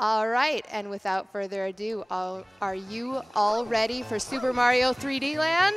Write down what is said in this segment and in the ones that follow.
All right, and without further ado, all, are you all ready for Super Mario 3D Land?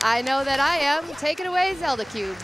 I know that I am. Take it away, Zelda Cube.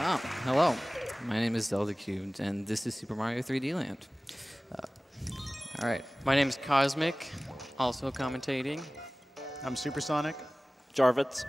Oh, hello. My name is Zelda Cube, and this is Super Mario 3D Land. Uh, all right. My name is Cosmic, also commentating. I'm Supersonic. Jarvitz.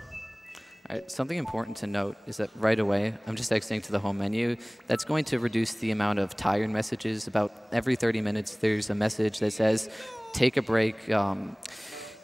Right, something important to note is that right away, I'm just exiting to the home menu. That's going to reduce the amount of tired messages. About every 30 minutes, there's a message that says, take a break, um,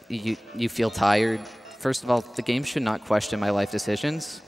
you, you feel tired. First of all, the game should not question my life decisions.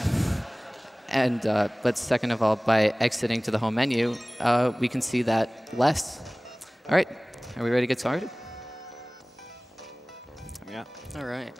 and, uh, but second of all, by exiting to the home menu, uh, we can see that less. All right, are we ready to get started? Yeah. All right.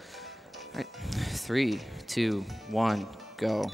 All right, three, two, one, go.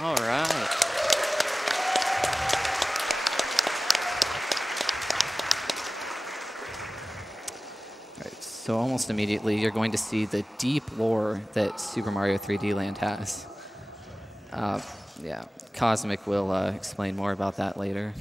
All right. All right, so almost immediately, you're going to see the deep lore that Super Mario 3D Land has. Uh, yeah, Cosmic will uh, explain more about that later.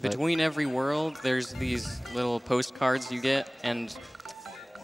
Between every world, there's these little postcards you get, and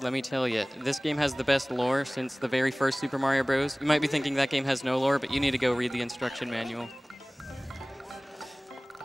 let me tell you, this game has the best lore since the very first Super Mario Bros. You might be thinking that game has no lore, but you need to go read the instruction manual.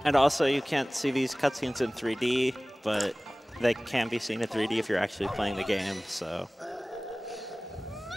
And also, you can't see these cutscenes in 3D, but they can be seen in 3D if you're actually playing the game. So,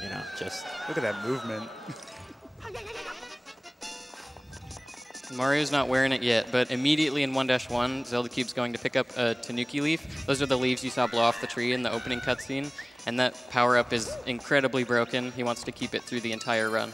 you know, just Look at that movement. Mario's not wearing it yet, but immediately in 1-1, Zelda Cube's going to pick up a Tanuki leaf. Those are the leaves you saw blow off the tree in the opening cutscene, and that power-up is incredibly broken. He wants to keep it through the entire run.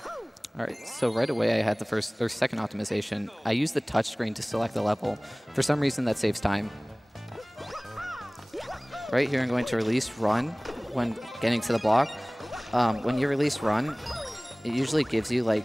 All right, so right away I had the first or second optimization. I used the touchscreen to select the level. For some reason, that saves time. Right here, I'm going to release run when getting to the block. Um, when you release run, it usually gives you like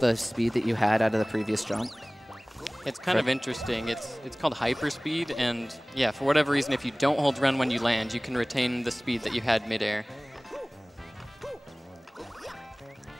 the speed that you had out of the previous jump. It's kind of interesting. It's it's called hyperspeed, and yeah, for whatever reason, if you don't hold run when you land, you can retain the speed that you had midair.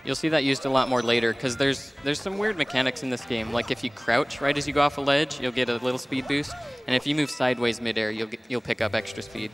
You'll see that used a lot more later, because there's there's some weird mechanics in this game. Like if you crouch right as you go off a ledge, you'll get a little speed boost, and if you move sideways midair, you'll get, you'll pick up extra speed.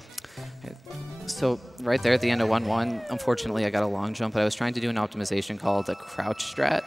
So right there at the end of 1-1, unfortunately I got a long jump, but I was trying to do an optimization called a crouch strat.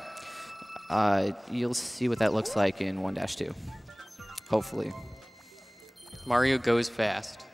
Uh, you'll see what that looks like in 1-2, hopefully. Mario goes fast.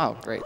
Oh, great.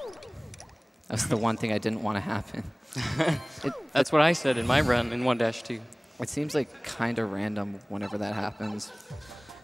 That's the one thing I didn't want to happen. it, That's what I said in my run in 1-2. it seems like kind of random whenever that happens.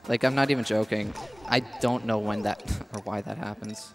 Like, I'm not even joking. I don't know when that or why that happens.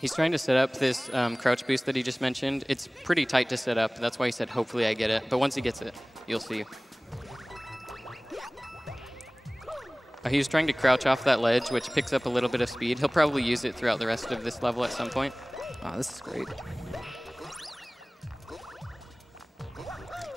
He's trying to set up this um, crouch boost that he just mentioned. It's pretty tight to set up. That's why he said, hopefully I get it. But once he gets it, you'll see. Uh, he was trying to crouch off that ledge, which picks up a little bit of speed. He'll probably use it throughout the rest of this level at some point. Wow, this is great.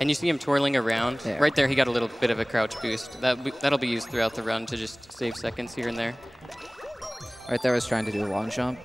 And you see him twirling around. Right there, he got a little bit of a crouch boost. That, that'll be used throughout the run to just save seconds here and there. Right there, I was trying to do a long jump.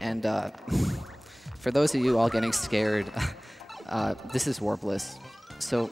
And uh, for those of you all getting scared, uh, this is warpless. So,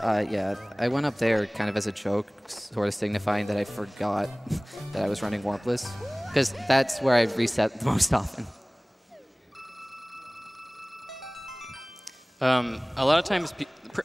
uh, yeah, I went up there kind of as a joke, sort of signifying that I forgot that I was running warpless. Because that's where I reset the most often. Um, a lot of times,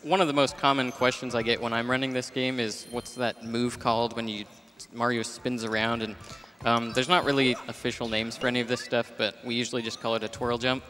one of the most common questions I get when I'm running this game is, "What's that move called when you Mario spins around?" And um, there's not really official names for any of this stuff, but we usually just call it a twirl jump.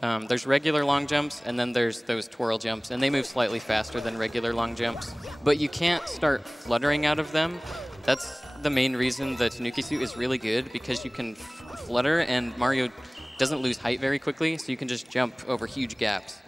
Um, there's regular long jumps, and then there's those twirl jumps, and they move slightly faster than regular long jumps. But you can't start fluttering out of them. That's the main reason the Tanuki suit is really good because you can flutter, and Mario doesn't lose height very quickly, so you can just jump over huge gaps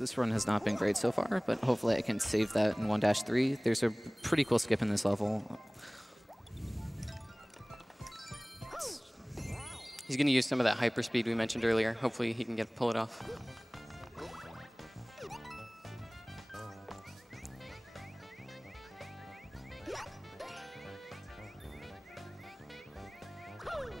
this run has not been great so far, but hopefully I can save that in 1-3. There's a pretty cool skip in this level. He's going to use some of that hyper speed we mentioned earlier. Hopefully he can get pull it off.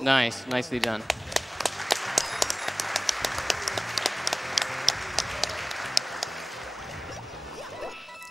Nice, nicely done.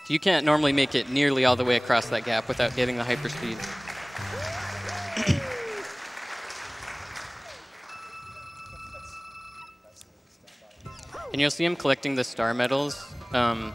You can't normally make it nearly all the way across that gap without getting the hyperspeed. and you'll see him collecting the star medals. Um,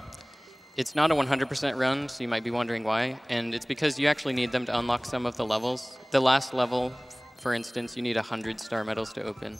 it's not a 100% run, so you might be wondering why. And it's because you actually need them to unlock some of the levels. The last level, for instance, you need 100 star medals to open.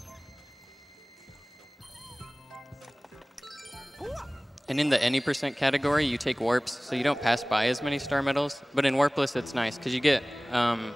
And in the any percent category, you take warps, so you don't pass by as many star medals. But in warpless, it's nice because you get um,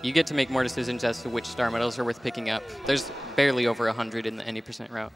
you get to make more decisions as to which star medals are worth picking up. There's barely over 100 in the any percent route.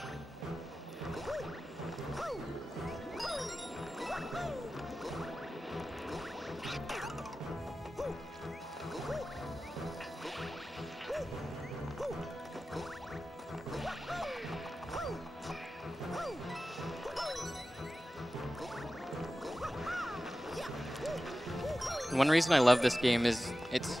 One reason I love this game is it's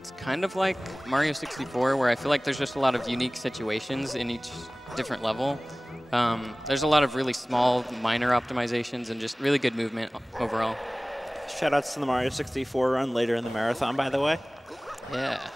it's kind of like Mario 64, where I feel like there's just a lot of unique situations in each different level. Um, there's a lot of really small, minor optimizations and just really good movement overall. Shoutouts to the Mario 64 run later in the marathon, by the way. Yeah.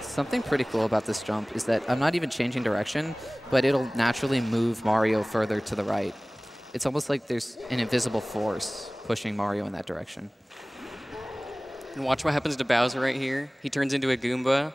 something pretty cool about this jump is that I'm not even changing direction, but it'll naturally move Mario further to the right. It's almost like there's an invisible force pushing Mario in that direction. And watch what happens to Bowser right here. He turns into a Goomba.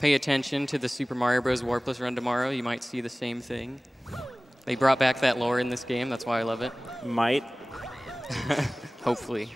Pay attention to the Super Mario Bros. Warpless run tomorrow. You might see the same thing. They brought back that lore in this game. That's why I love it. Might. Hopefully.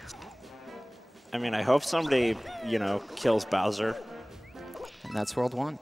I mean, I hope somebody, you know, kills Bowser. And that's World 1.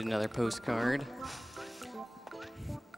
Get another postcard.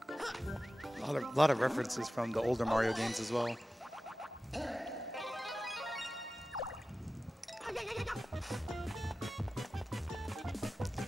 A lot, of, lot of references from the older Mario games as well.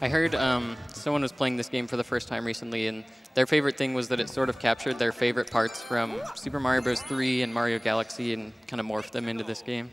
I heard um, someone was playing this game for the first time recently, and their favorite thing was that it sort of captured their favorite parts from Super Mario Bros. 3 and Mario Galaxy and kind of morphed them into this game.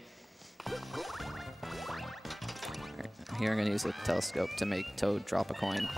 Here I'm going to use a telescope to make Toad drop a coin.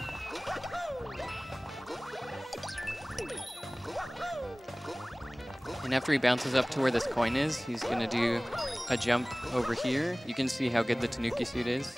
And after he bounces up to where this coin is, he's going to do a jump over here. You can see how good the Tanuki suit is.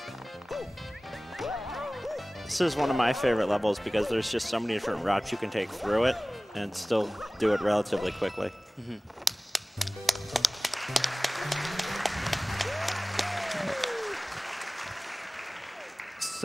This is one of my favorite levels because there's just so many different routes you can take through it and still do it relatively quickly. Mm -hmm.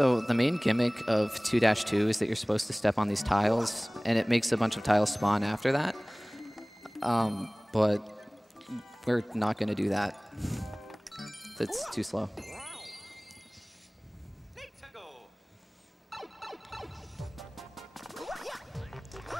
So the main gimmick of 2-2 is that you're supposed to step on these tiles, and it makes a bunch of tiles spawn after that. Um, but we're not going to do that. That's too slow.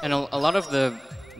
And a, a, lot of the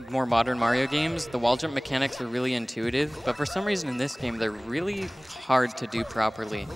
more modern Mario games, the wall jump mechanics are really intuitive, but for some reason in this game, they're really hard to do properly.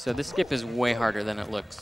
So this skip is way harder than it looks.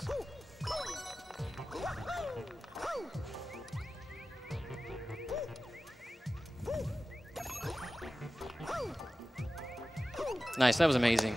Nice, that was amazing.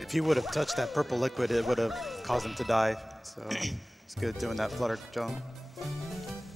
If he would have touched that purple liquid, it would have caused him to die. So it's good doing that flutter jump.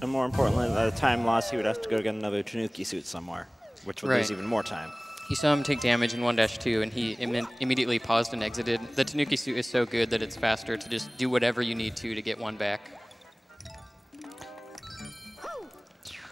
And more importantly, at uh, a time loss, he would have to go get another Tanuki suit somewhere, which would right. lose even more time. He saw him take damage in 1-2, and he Im immediately paused and exited. The Tanuki suit is so good that it's faster to just do whatever you need to to get one back.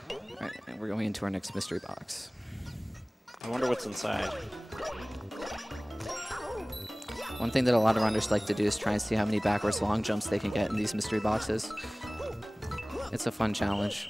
All right, and we're going into our next mystery box. I wonder what's inside. One thing that a lot of runners like to do is try and see how many backwards long jumps they can get in these mystery boxes. It's a fun challenge.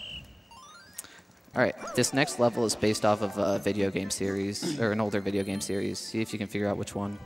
All right, this next level is based off of a video game series, or an older video game series. See if you can figure out which one.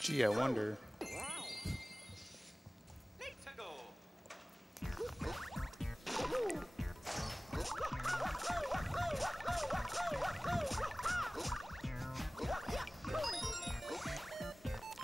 Gee, I wonder.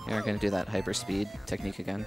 You're going to do that hyper speed technique again.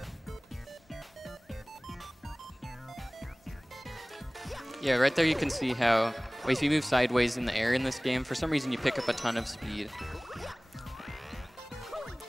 Yeah, right there you can see how if you move sideways in the air in this game, for some reason you pick up a ton of speed.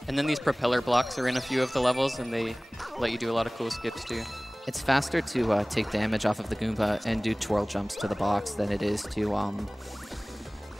And then these propeller blocks are in a few of the levels, and they let you do a lot of cool skips too. It's faster to uh, take damage off of the Goomba and do twirl jumps to the box than it is to um,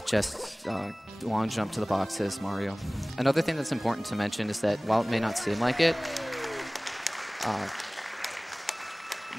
just uh, long jump to the box as Mario. Another thing that's important to mention is that while it may not seem like it, uh,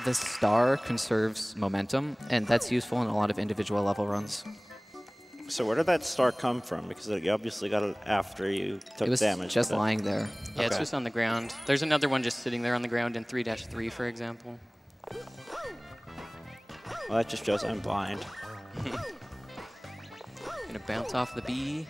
the star conserves momentum, and that's useful in a lot of individual level runs. So where did that star come from? Because you obviously got it after you took it was damage. just but- lying there. Yeah, it's just on the ground. There's another one just sitting there on the ground in 3-3, for example. Well, that just shows I'm blind. Gonna bounce off the B.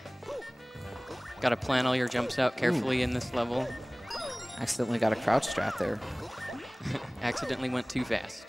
Gotta plan all your jumps out carefully in this level. Accidentally got a crouch strat there. Accidentally went too fast.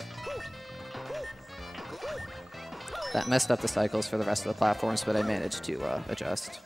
That messed up the cycles for the rest of the platforms, but I managed to uh, adjust.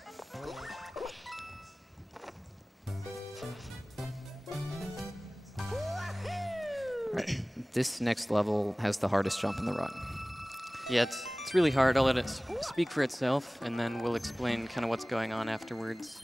Right. This next level has the hardest jump in the run. Yeah, it's, it's really hard. I'll let it speak for itself, and then we'll explain kind of what's going on afterwards.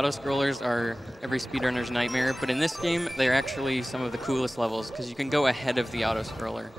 Normally auto scrollers are every speedrunner's nightmare, but in this game, they're actually some of the coolest levels because you can go ahead of the auto scroller.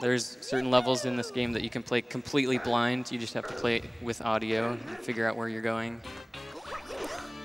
There's certain levels in this game that you can play completely blind. You just have to play with audio and figure out where you're going.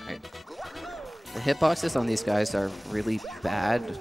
Right. The hitboxes on these guys are really bad.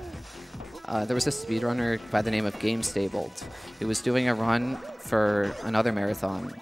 Uh, there was a speedrunner by the name of Game Stabled who was doing a run for another marathon.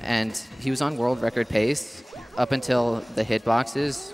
And he was on world record pace up until the hitboxes.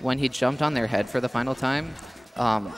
When he jumped on their head for the final time, um,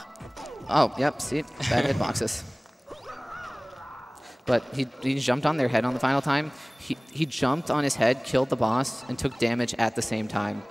oh, yep, see, bad hitboxes. But he, he jumped on their head on the final time. He, he jumped on his head, killed the boss, and took damage at the same time.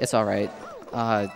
It's all right. Uh,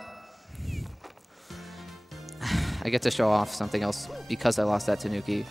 I get to show off something else because I lost that Tanuki.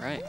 Right.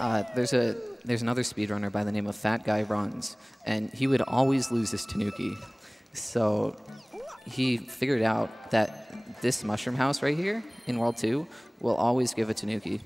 Uh, there's a there's another speedrunner by the name of Fat Guy Runs, and he would always lose his Tanuki. So he figured out that this mushroom house right here in World 2 will always give a Tanuki.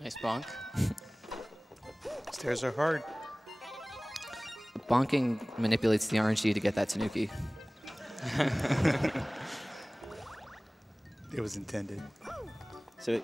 Nice bonk. Stairs are hard. Bonking manipulates the RNG to get that Tanuki. It was intended. So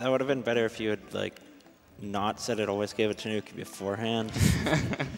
that would have been better if you had like not said it always gave it Tanuki beforehand.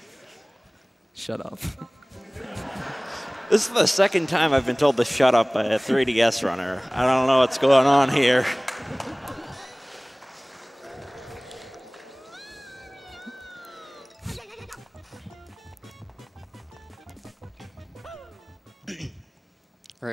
Shut up. this is the second time I've been told to shut up by a 3DS runner. I don't know what's going on here.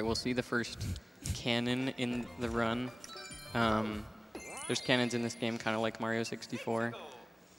Right, we'll see the first cannon in the run. Um, there's cannons in this game, kind of like Mario 64.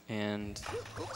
And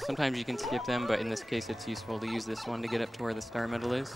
sometimes you can skip them, but in this case, it's useful to use this one to get up to where the star medal is.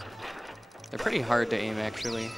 They're pretty hard to aim, actually.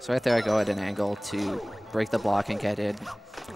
So right there, I go at an angle to break the block and get in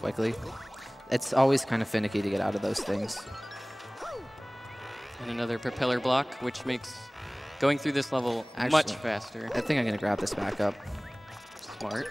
quickly. It's always kind of finicky to get out of those things. And another propeller block, which makes going through this level much faster. I think I'm going to grab this back up. smart.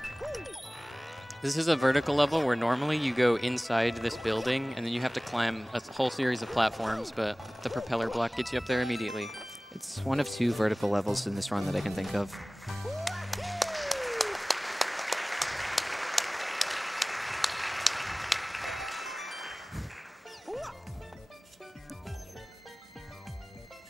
This is a vertical level where normally you go inside this building and then you have to climb a whole series of platforms, but the propeller block gets you up there immediately. It's one of two vertical levels in this run that I can think of.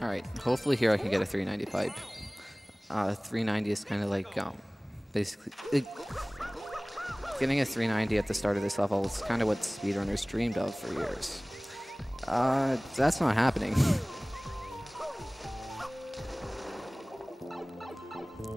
All right, hopefully here I can get a 390 pipe. Uh, 390 is kind of like um, basically it, getting a 390 at the start of this level is kind of what speedrunners dreamed of for years. Uh, that's not happening.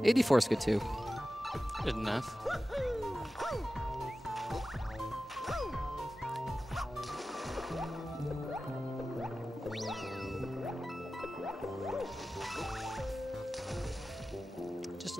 84 is good too. Good enough.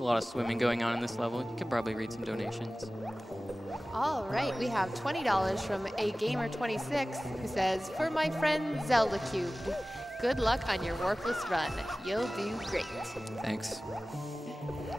A lot of swimming going on in this level. You could probably read some donations. All right, we have $20 from a Gamer26 who says, For my friend Zelda Cube, good luck on your warpless run. You'll do great. Thanks.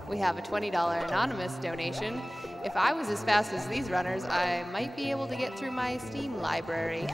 We have a $20 anonymous donation. If I was as fast as these runners, I might be able to get through my Steam library.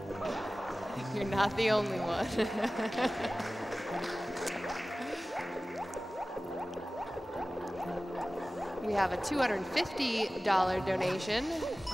You're not the only one. we have a $250 donation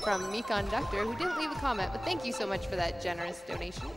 from Meconductor, who didn't leave a comment, but thank you so much for that generous donation.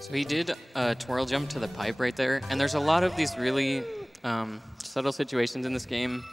So he did a twirl jump to the pipe right there, and there's a lot of these really um, subtle situations in this game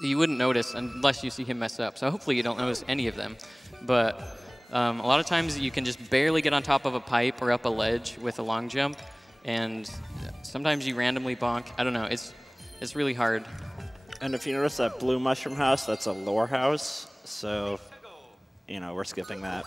that you wouldn't notice unless you see him mess up. So hopefully you don't notice any of them. But um, a lot of times you can just barely get on top of a pipe or up a ledge with a long jump, and sometimes you randomly bonk. I don't know. It's it's really hard. And if you notice that blue mushroom house, that's a lore house. So, you know, we're skipping that.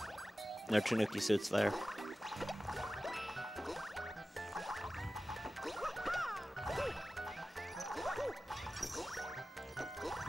No Tanuki suits there.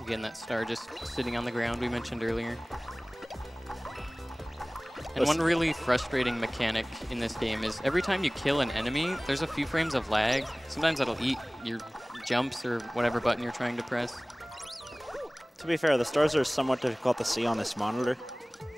Again, that star just sitting on the ground we mentioned earlier. And Listen- one really frustrating mechanic in this game is every time you kill an enemy, there's a few frames of lag. Sometimes that'll eat your jumps or whatever button you're trying to press. To be fair, the stars are somewhat difficult to see on this monitor.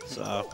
So,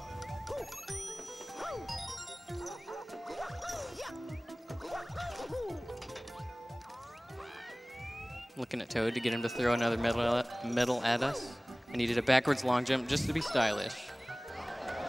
Looking at Toad to get him to throw another medal at, medal at us. And he did a backwards long jump just to be stylish.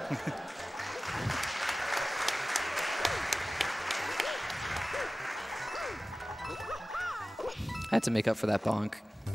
I had to make up for that bonk.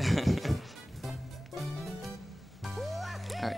All right,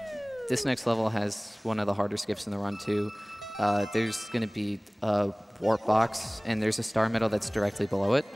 this next level has one of the harder skips in the run too. Uh, there's going to be a warp box, and there's a star medal that's directly below it.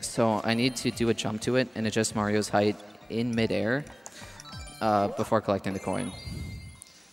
So I need to do a jump to it and adjust Mario's height in midair uh, before collecting the coin.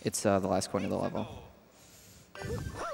It's uh, the last coin of the level.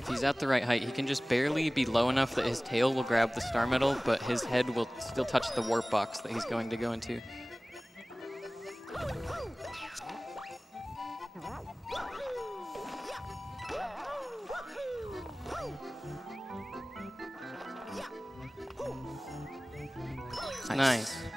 If he's at the right height, he can just barely be low enough that his tail will grab the star medal, but his head will still touch the warp box that he's going to go into. Nice.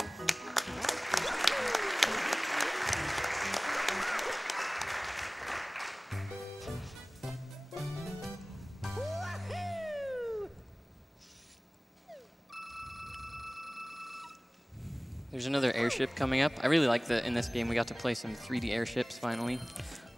There's another airship coming up. I really like that in this game we got to play some 3D airships finally.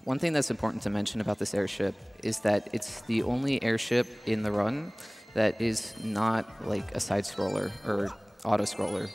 One thing that's important to mention about this airship is that it's the only airship in the run that is not like a side scroller or auto scroller.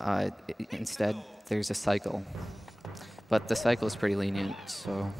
Uh, instead, there's a cycle. But the cycle is pretty lenient, so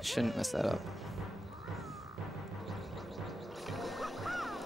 shouldn't mess that up.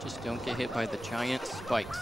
Just don't get hit by the giant spikes.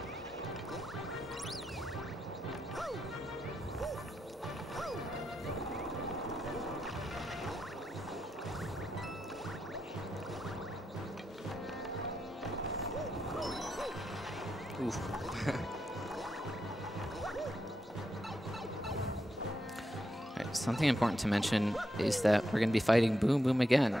Important to mention is that we're going to be fighting Boom Boom again.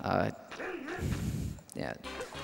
Uh, yeah,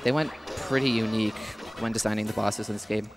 they went pretty unique when designing the bosses in this game.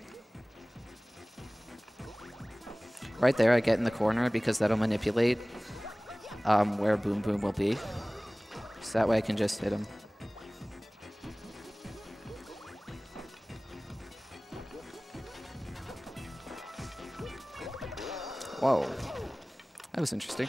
Right there, I get in the corner because that'll manipulate um, where Boom Boom will be. So that way I can just hit him. Whoa. That was interesting.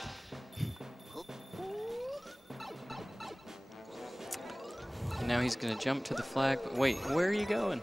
And now he's going to jump to the flag. But wait, where are you going?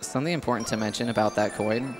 Something important to mention about that coin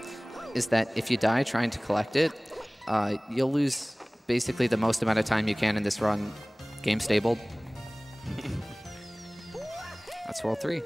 is that if you die trying to collect it, uh, you'll lose basically the most amount of time you can in this run game stable. That's World 3.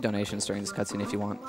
Donations during this cutscene if you want.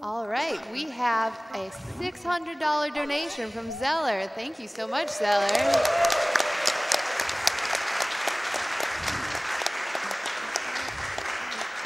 All right, we have a $600 donation from Zeller. Thank you so much, Zeller.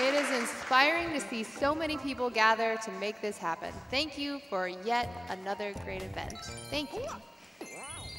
It is inspiring to see so many people gather to make this happen. Thank you for yet another great event. Thank you.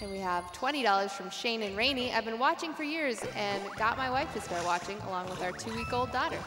And we have $20 from Shane and Rainey. I've been watching for years and got my wife to start watching along with our two-week-old daughter.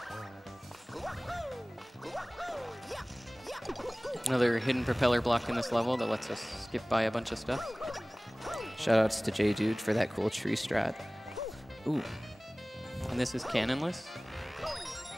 Another hidden propeller block in this level that lets us skip by a bunch of stuff. Shoutouts to J Dude for that cool tree strat. Ooh, And this is cannonless.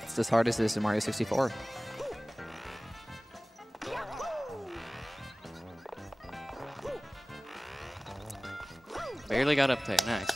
it's as hard as this in Mario 64. Barely got up there. Nice.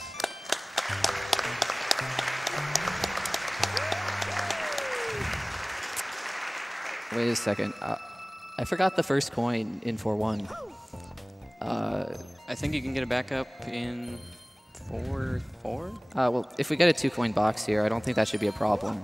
Wait a second. Uh, I forgot the first coin in 4-1. Uh, I think you can get it back up in four four. uh, well, if we get a two coin box here, I don't think that should be a problem.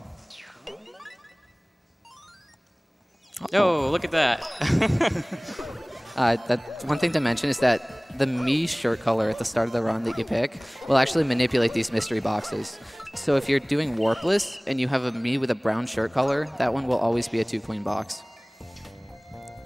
Oh, look at that. Uh, that one thing to mention is that the Mii shirt color at the start of the run that you pick will actually manipulate these mystery boxes. So if you're doing warpless and you have a Mii with a brown shirt color, that one will always be a two coin box.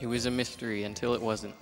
It was a mystery until it wasn't.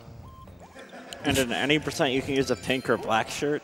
And in any percent, you can use a pink or black shirt.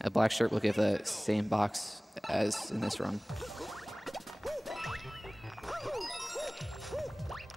A black shirt will give the same box as in this run.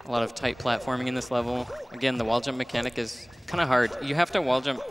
A lot of tight platforming in this level. Again, the wall jump mechanic is kind of hard. You have to wall jump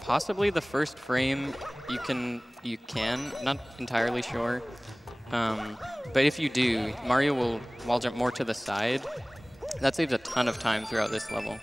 possibly the first frame you can, you can, not entirely sure. Um, but if you do, Mario will wall jump more to the side. That saves a ton of time throughout this level.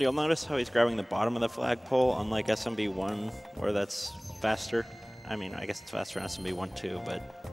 And you'll notice how he's grabbing the bottom of the flagpole, unlike SMB1, where that's faster. I mean, I guess it's faster in SMB1 too, but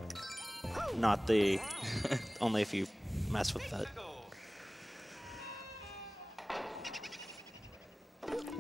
not the. only if you mess with that.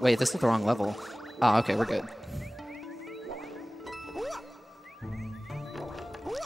Wait, this is the wrong level. Ah, okay, we're good.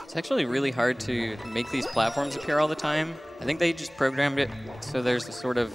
It's actually really hard to make these platforms appear all the time. I think they just programmed it so there's a sort of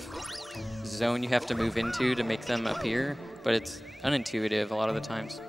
zone you have to move into to make them appear, but it's unintuitive a lot of the times.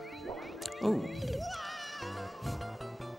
Ooh.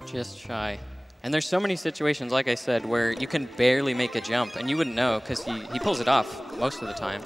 Just shy. And there's so many situations, like I said, where you can barely make a jump, and you wouldn't know because he, he pulls it off most of the time.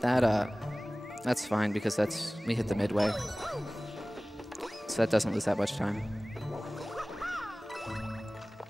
That, uh, that's fine because that's, we hit the midway. So that doesn't lose that much time.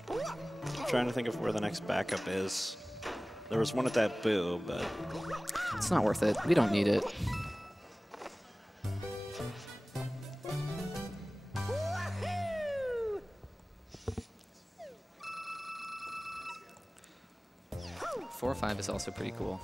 I'm trying to think of where the next backup is. There was one at that boo, but It's not worth it. We don't need it. Four or five is also pretty cool.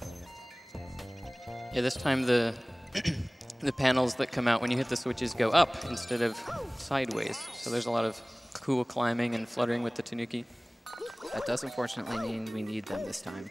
Yeah, this time the the panels that come out when you hit the switches go up instead of sideways. So there's a lot of cool climbing and fluttering with the Tanuki. That does unfortunately mean we need them this time.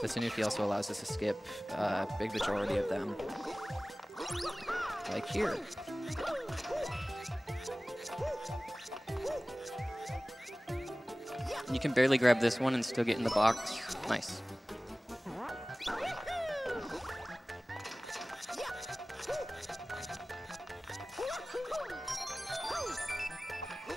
The Tanuki also allows us to skip uh, a big majority of them. Like here. You can barely grab this one and still get in the box. Nice.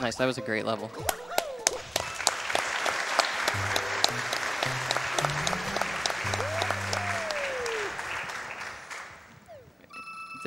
Nice, that was a great level.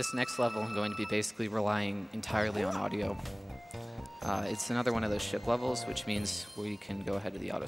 This next level, I'm going to be basically relying entirely on audio. Uh, it's another one of those ship levels, which means we can go ahead to the auto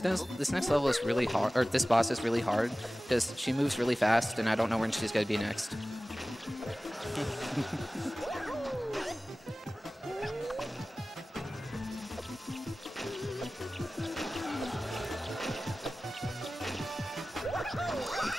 this next, this next level is really hard, or this boss is really hard because she moves really fast, and I don't know when she's going to be next.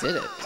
Did it?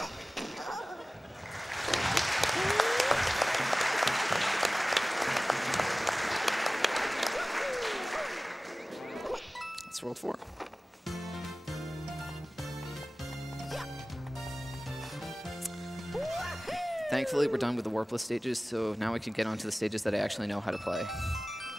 The stages, so now I can get on to the stages that I actually know how to play.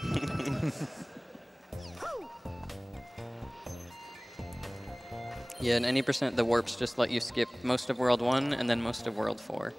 Yeah, and any percent the warps just let you skip most of World 1 and then most of World 4.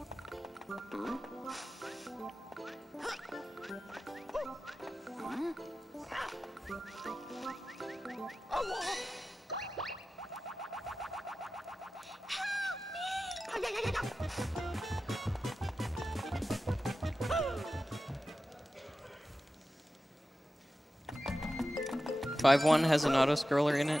Five one has an auto scroller in it,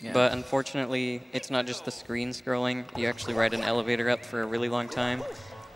Yeah. but unfortunately, it's not just the screen scrolling. You actually ride an elevator up for a really long time,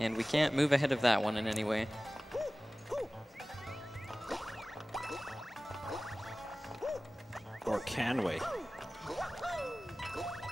and we can't move ahead of that one in any way. Or can we?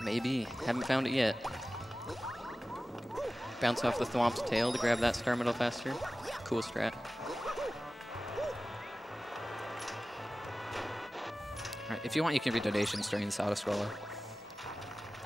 Maybe. Haven't found it yet. Bounce off the Thwomp's tail to grab that star medal faster. Cool strat. If you want, you can read donations during this auto scroller.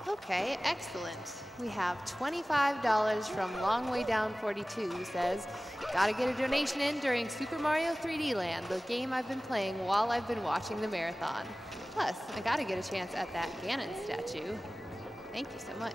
Okay, excellent. We have $25 from Long Way Down 42 who says, Gotta get a donation in during Super Mario 3D Land, the game I've been playing while I've been watching the marathon. Plus, I gotta get a chance at that Ganon statue. Thank you so much.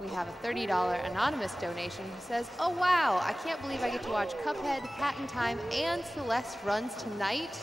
We have a $30 anonymous donation who says, Oh wow, I can't believe I get to watch Cuphead, Hat in Time, and Celeste runs tonight.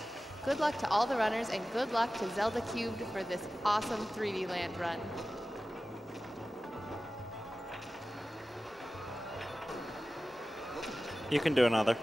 Good luck to all the runners and good luck to Zelda Cubed for this awesome 3D Land run. You can do another.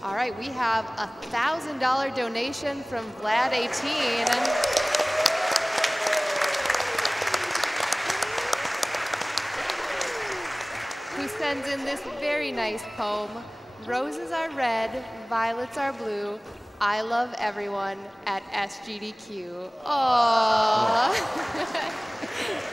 All right, we have a thousand dollar donation from Vlad 18. Who sends in this very nice poem. Roses are red, violets are blue. I love everyone at SGDQ. Aww.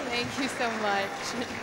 Thank you so much.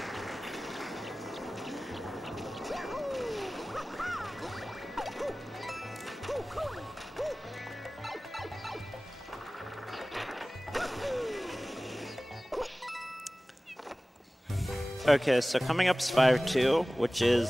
Okay, so coming up is 5-2, which is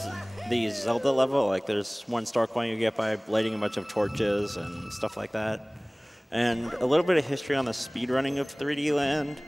the Zelda level. Like, there's one star coin you get by lighting a bunch of torches and stuff like that. And a little bit of history on the speedrunning of 3D Land.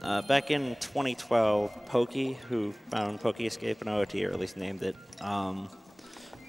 Uh, back in 2012, Pokey, who found Poke Escape and OOT, or at least named it, um,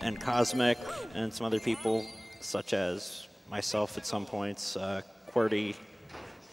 and Cosmic, and some other people, such as myself at some points, uh, QWERTY,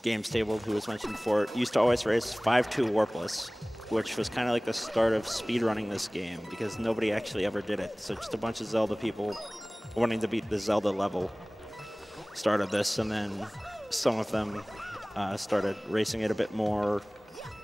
GameStable, who was mentioned before, used to always race 5-2 warpless which was kind of like the start of speedrunning this game because nobody actually ever did it. So just a bunch of Zelda people wanting to beat the Zelda level started this, and then some of them uh, started racing it a bit more,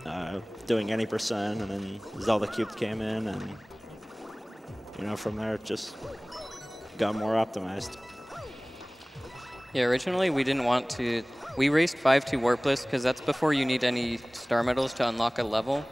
uh, doing any percent, and then Zelda Cube came in, and you know from there it just got more optimized. Yeah, originally we didn't want to. We raced 5-2 Warpless because that's before you need any star medals to unlock a level.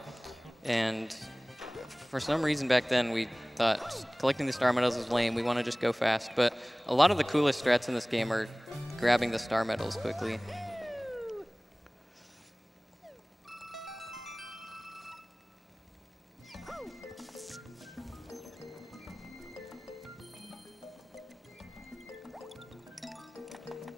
And for some reason back then, we thought collecting the star medals is lame. We want to just go fast. But a lot of the coolest strats in this game are grabbing the star medals quickly.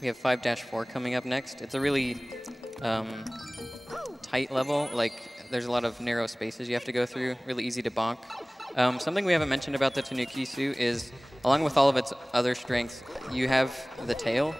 We have 5-4 coming up next. It's a really um, tight level. Like there's a lot of narrow spaces you have to go through, really easy to bonk. Um, something we haven't mentioned about the Tanuki suit is, along with all of its other strengths, you have the tail,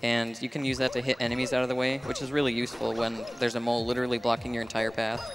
and you can use that to hit enemies out of the way, which is really useful when there's a mole literally blocking your entire path.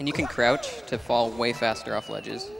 And you can crouch to fall way faster off ledges.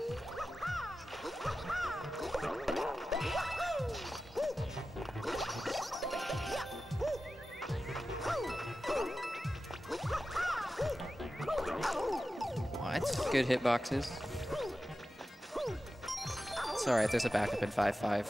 Good hitboxes. It's alright, there's a backup in 5-5.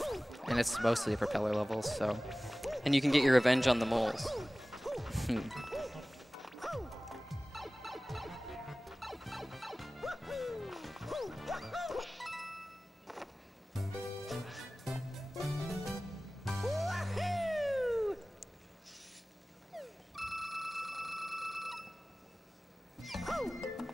And it's mostly propeller levels, so... And you can get your revenge on the moles. Hmm.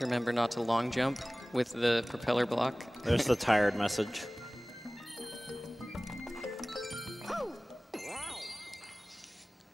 Remember not to long jump with the propeller block. There's the tired message.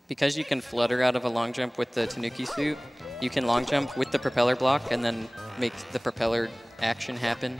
Because you can flutter out of a long jump with the Tanuki suit, you can long jump with the propeller block and then make the propeller action happen.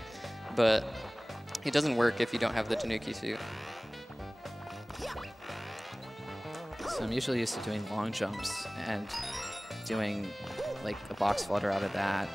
But it doesn't work if you don't have the Tanuki suit. So I'm usually used to doing long jumps and doing like a box flutter out of that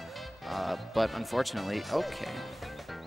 uh, but unfortunately, okay.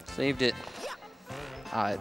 Saved it. Uh,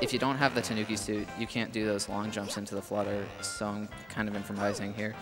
if you don't have the Tanuki suit, you can't do those long jumps into the flutter, so I'm kind of improvising here.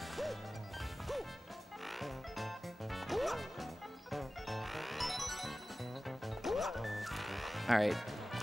All right.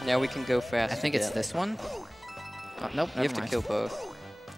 Now we can go fast. I think it's this one. Oh, nope, You have mind. to kill both.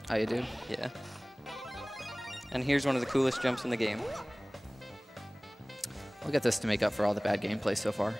Oh, you do? Yeah. And here's one of the coolest jumps in the game. We'll get this to make up for all the bad gameplay so far.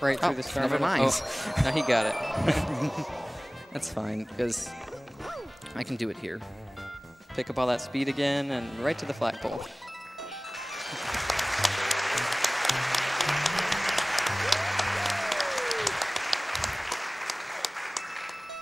Right oh, through oh, the star. Never mind. Oh, no, he got it. That's fine, because I can do it here. Pick up all that speed again and right to the flagpole.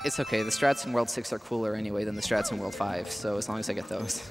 It's okay. The strats in World 6 are cooler anyway than the strats in World 5, so as long as I get those.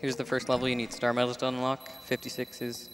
Here's the first level you need star medals to unlock. 56 is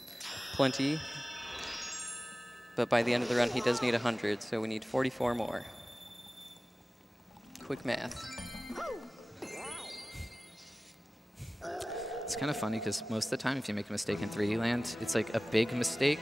plenty. But by the end of the run, he does need 100, so we need 44 more. Quick math. It's kind of funny because most of the time if you make a mistake in 3D land, it's like a big mistake.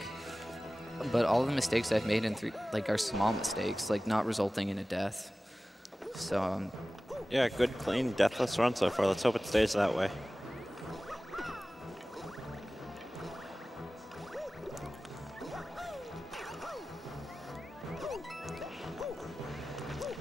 but all the mistakes I've made in three, like are small mistakes, like not resulting in a death. So um, Yeah, good, clean, deathless run so far. Let's hope it stays that way.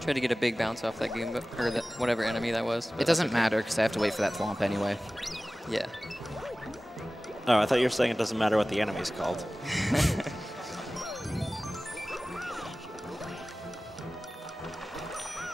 Try to get a big bounce off that game, or that whatever enemy that was. it doesn't matter because I have to wait for that thwomp anyway. Yeah. Oh, I thought you were saying it doesn't matter what the enemy's called.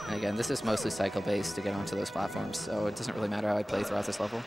And again, this is mostly cycle based to get onto those platforms, so it doesn't really matter how I play throughout this level.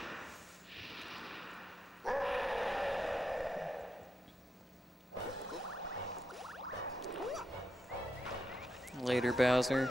Later, Bowser.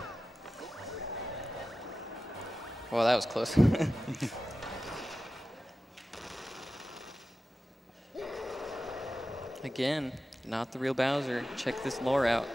Well, that was close. Again, not the real Bowser. Check this lore out.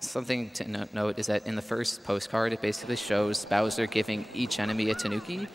Something to no- note is that in the first postcard, it basically shows Bowser giving each enemy a Tanuki,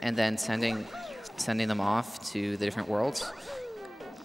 and then sending sending them off to the different worlds.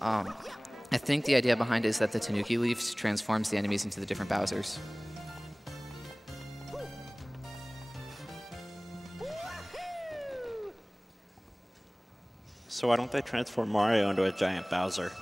Um, I think the idea behind it is that the Tanuki leaf transforms the enemies into the different Bowsers. So why don't they transform Mario into a giant Bowser?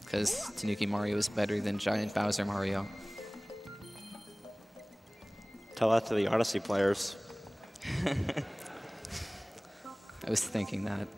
Because Tanuki Mario is better than Giant Bowser Mario. Tell that to the Odyssey players. I was thinking that.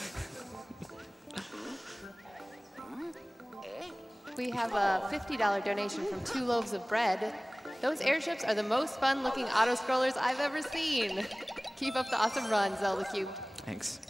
We have a $50 donation from Two Loaves of Bread. Those airships are the most fun looking auto scrollers I've ever seen. Keep up the awesome run, Zelda Cubed. Thanks.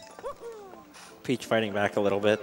Peach fighting back a little bit.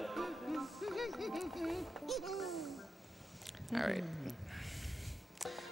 All right.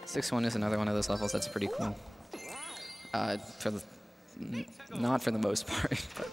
6-1 is another one of those levels that's pretty cool. Uh, for the, n- not for the most part, but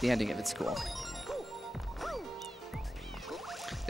the ending of it's cool.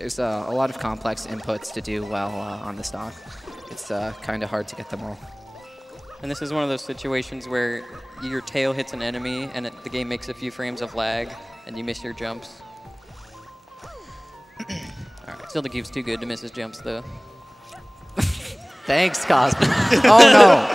There's uh, a lot of complex inputs to do well uh, on the stock. It's uh, kind of hard to get them all. And this is one of those situations where your tail hits an enemy and it, the game makes a few frames of lag and you miss your jumps. Alright, Still the cube's too good to miss his jumps though. Thanks, Cosmo. oh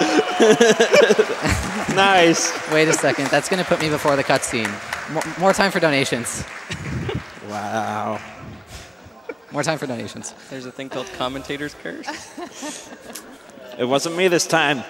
no. nice. Wait a second. That's going to put me before the cutscene. More, more time for donations. Wow. More time for donations. There's a thing called commentator's curse. It wasn't me this time.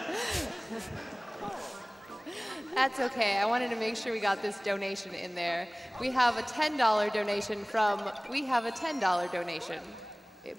That's okay. I wanted to make sure we got this donation in there. We have a $10 donation from We Have a $10 donation,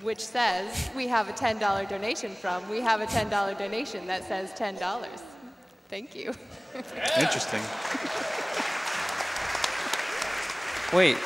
which says We Have a $10 donation from We Have a $10 donation that says $10. Thank you. Interesting. Wait,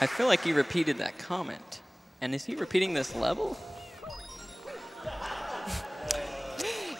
I feel like you repeated that comment. And is he repeating this level?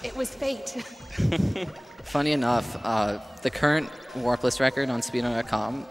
It was fate. Funny enough, uh, the current warpless record on speedrun.com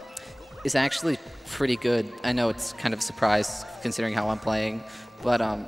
is actually pretty good. I know it's kind of a surprise considering how I'm playing, but um,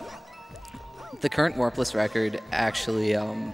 the current warpless record actually, um,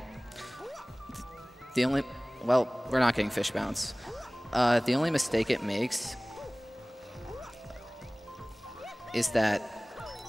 the only, well, we're not getting fish bounce. Uh, the only mistake it makes is that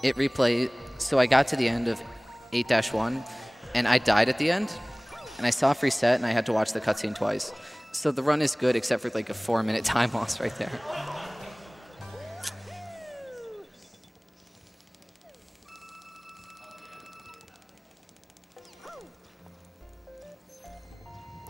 it replayed. So I got to the end of 8-1, and I died at the end, and I soft reset, and I had to watch the cutscene twice. So the run is good, except for like a four-minute time loss right there.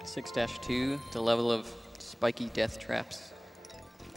Six dash two, the level of spiky death traps.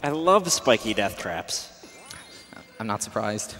I love spiky death traps. I'm not surprised.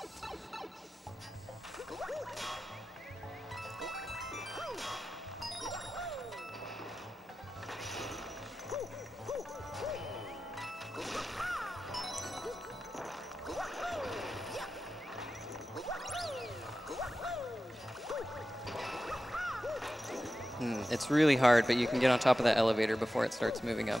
It's really hard, but you can get on top of that elevator before it starts moving up.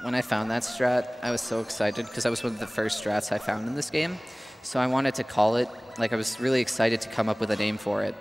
When I found that strat, I was so excited because that was one of the first strats I found in this game. So I wanted to call it, like I was really excited to come up with a name for it.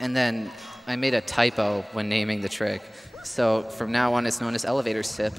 And then I made a typo when naming the trick. So from now on, it's known as elevator sip.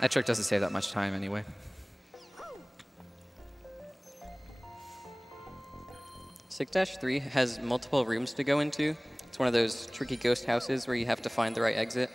That trick doesn't save that much time anyway. Six Dash 3 has multiple rooms to go into. It's one of those tricky ghost houses where you have to find the right exit.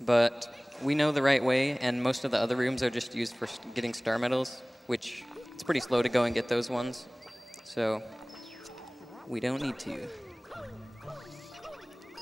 But we know the right way, and most of the other rooms are just used for getting star medals, which it's pretty slow to go and get those ones. So we don't need to.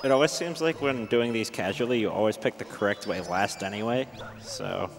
It always seems like when doing these casually, you always pick the correct way last anyway. So,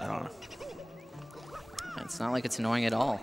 I don't know. It's not like it's annoying at all.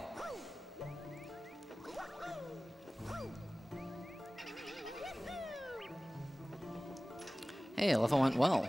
Hey, level went well.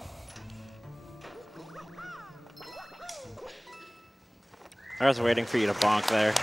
I was waiting for you to bonk there.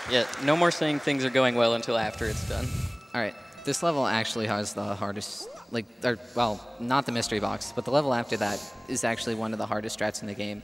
Yeah, no more saying things are going well until after it's done. All right, this level actually has the hardest, like, or, well, not the mystery box, but the level after that is actually one of the hardest strats in the game.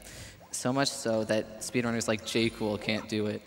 So much so that speedrunners like J Cool can't do it.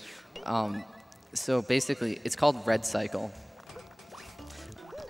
Um, so basically, it's called Red Cycle.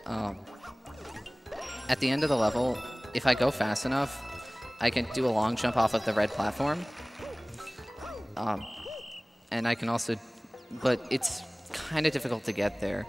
Um, at the end of the level, if I go fast enough, I can do a long jump off of the red platform. Um, and I can also, but it's kind of difficult to get there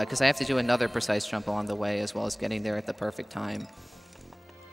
because I have to do another precise jump along the way as well as getting there at the perfect time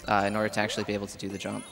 uh, in order to actually be able to do the jump.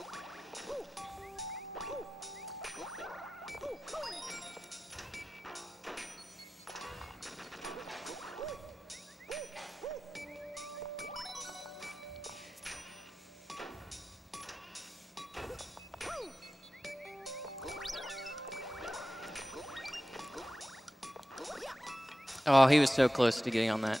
Oh, he was so close to getting on that.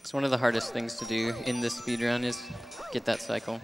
It's one of the hardest things to do in this speedrun is get that cycle.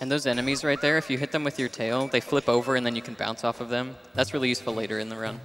And those enemies right there, if you hit them with your tail, they flip over and then you can bounce off of them. That's really useful later in the run.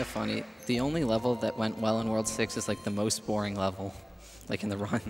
Kind of funny. The only level that went well in World 6 is like the most boring level, like in the run.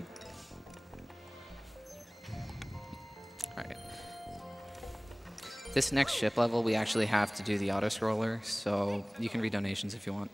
This next ship level, we actually have to do the auto scroller, so you can read donations if you want.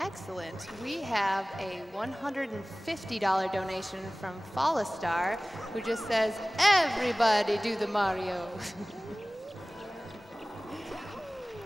Excellent. We have a $150 donation from Fallastar, who just says, Everybody do the Mario.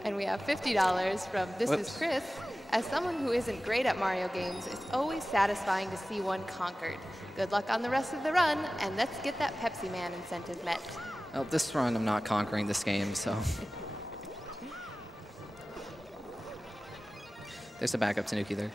and we have $50 from This Whoops. is Chris. As someone who isn't great at Mario games, it's always satisfying to see one conquered. Good luck on the rest of the run, and let's get that Pepsi Man incentive met. Well, this run, I'm not conquering this game, so. There's a backup Tanuki there.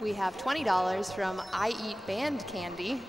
We have $20 from I Eat Band Candy.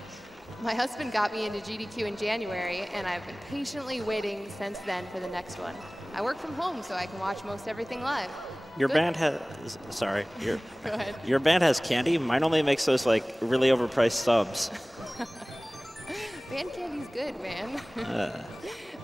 My husband got me into GDQ in January, and I've been patiently waiting since then for the next one. I work from home, so I can watch most everything live. Your Good. band has, sorry, your, Go ahead. your band has candy? Mine only makes those like really overpriced subs. Band Candy's good, man. Uh,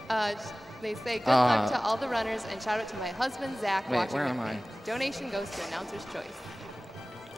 Uh, they say good Uh, luck to all the runners, and shout out to my husband, Zach, Wait, watching where with am. I? Donation goes to Announcer's Choice.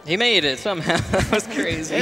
He made it somehow. that was crazy.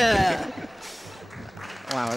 Wow.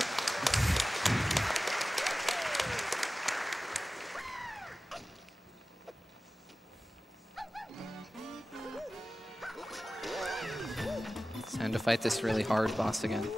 It's time to fight this really hard boss again.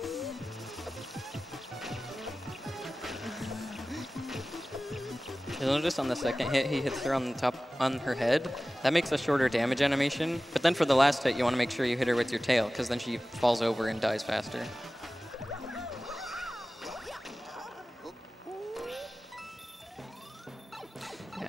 You'll notice on the second hit, he hits her on the top on her head. That makes a shorter damage animation. But then for the last hit, you want to make sure you hit her with your tail, because then she falls over and dies faster.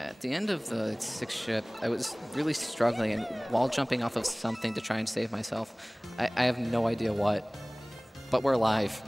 at the end of the sixth ship, I was really struggling, and while jumping off of something to try and save myself, I, I have no idea what, but we're alive.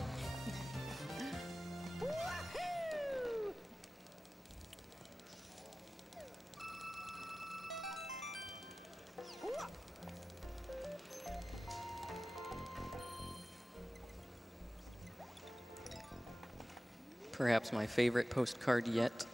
Perhaps my favorite postcard yet.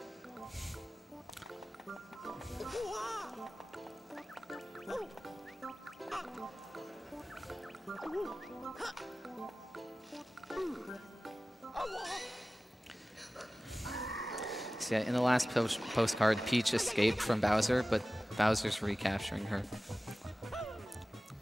Post postcard, Peach escaped from Bowser, but Bowser's recapturing her.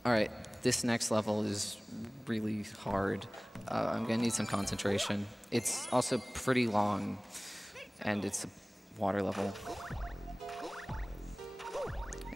All right, this next level is really hard. Uh, I'm gonna need some concentration. It's also pretty long, and it's a water level.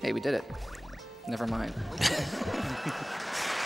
Hey, we did it. Never mind.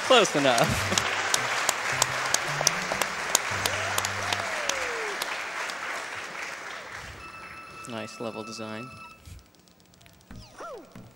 Close enough. nice level design.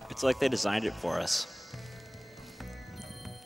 It's like they designed it for us.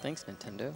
Thanks, Nintendo.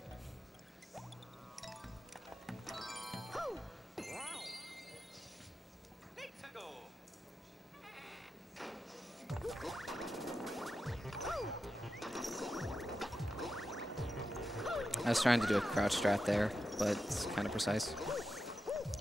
I was trying to do a crouch strat there, but it's kind of precise.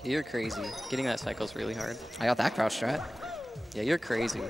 You're crazy. Getting that cycle's really hard. I got that crouch strat. Yeah, you're crazy.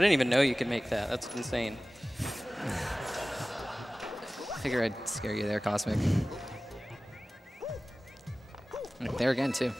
I didn't even know you could make that. That's insane. Figure I'd scare you there, Cosmic. There again, too.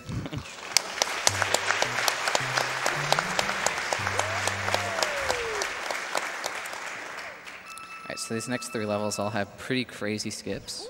Alright, so these next three levels all have pretty crazy skips.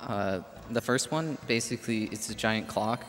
Uh, the first one, basically, it's a giant clock,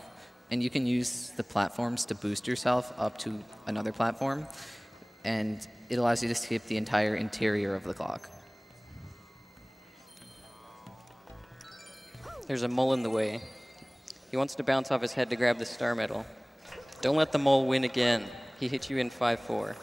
and you can use the platforms to boost yourself up to another platform, and it allows you to skip the entire interior of the clock. There's a mole in the way. He wants to bounce off his head to grab the star medal. Don't let the mole win again. He hit you in 5-4.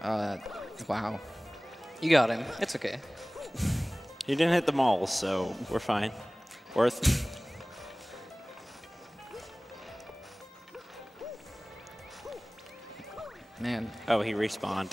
Uh, wow. You got him. It's okay. He didn't hit the mall, so we're fine. Worth. Man, Oh, he respawned.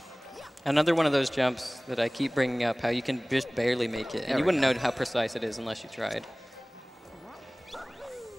Another one of those jumps that I keep bringing up, how you can just barely make it. There And you wouldn't go. know how precise it is unless you tried.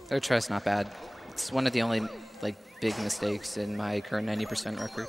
their try's not bad. It's one of the only like big mistakes in my current 90% record.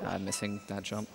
I'm uh, missing that jump.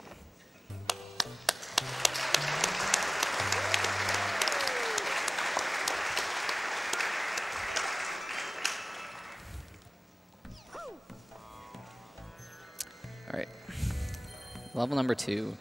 Level number two.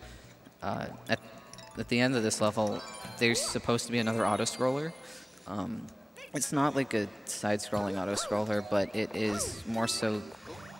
Uh, at, at the end of this level, there's supposed to be another auto scroller. Um, it's not like a side-scrolling auto scroller, but it is more so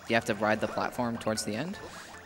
you have to ride the platform towards the end,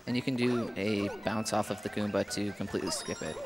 and you can do a bounce off of the Goomba to completely skip it.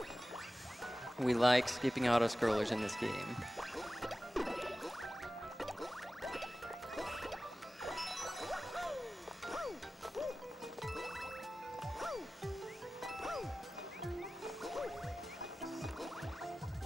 We like skipping auto scrollers in this game.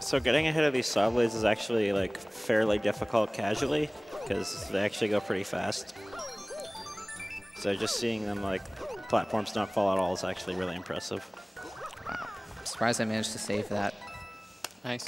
So getting ahead of these saw blades is actually like fairly difficult casually because they actually go pretty fast. So just seeing them like platforms not fall at all is actually really impressive. Wow. I'm surprised I managed to save that. Nice.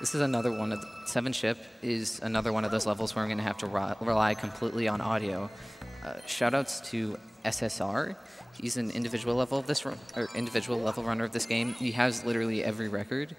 This is another one of the, Seven Ship is another one of those levels where I'm going to have to ri- rely completely on audio. Uh, shoutouts to SSR. He's an individual level of this run, or individual level runner of this game. He has literally every record,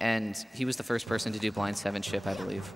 and he was the first person to do blind Seven Ship, I believe.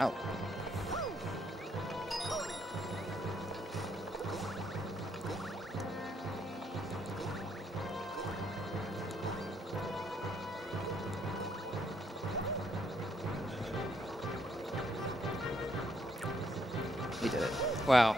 Oh. Wow.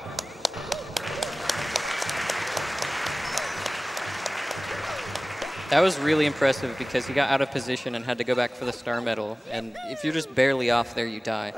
That was really impressive because he got out of position and had to go back for the star medal. And if you're just barely off there, you die.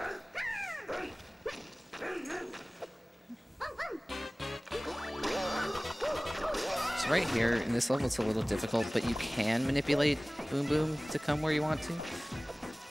So right here, in this level, it's a little difficult, but you can manipulate Boom Boom to come where you want to.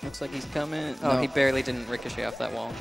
Looks like he's coming. Oh, No. he barely didn't ricochet off that wall.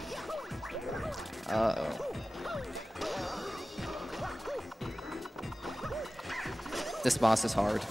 Uh-oh. This boss is hard.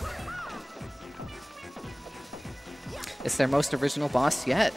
It's their most original boss yet.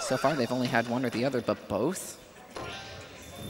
So far, they've only had one or the other, but both?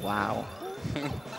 Wow.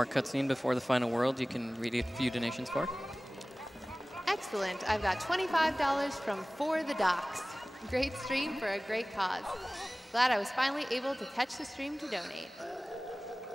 more cutscene before the final world you can read a few donations for. Excellent. I've got $25 from For the Docs. Great stream for a great cause. Glad I was finally able to catch the stream to donate.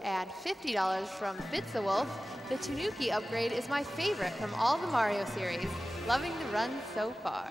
And $50 from Fitzawolf. The Tanuki upgrade is my favorite from all the Mario series. Loving the run so far.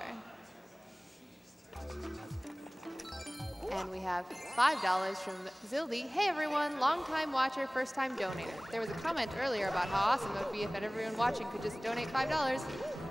And we have $5 from Zildy. Hey everyone, long time watcher, first time donator. There was a comment earlier about how awesome it would be if everyone watching could just donate $5.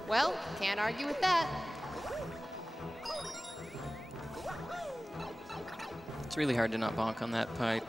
Well, can't argue with that. It's really hard to not bonk on that pipe.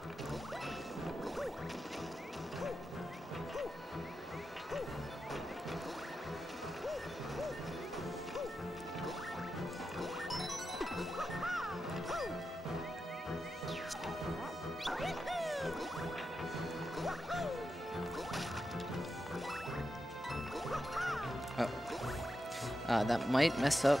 Mess up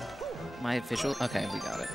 my visual. Okay, we got it.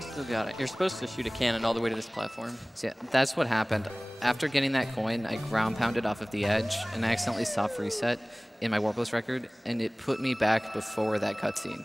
Still got it. You're supposed to shoot a cannon all the way to this platform. So yeah, that's what happened. After getting that coin, I ground pounded off of the edge, and I accidentally soft reset in my Warpless record, and it put me back before that cutscene.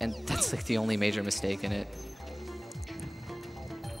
And that's like the only major mistake in it.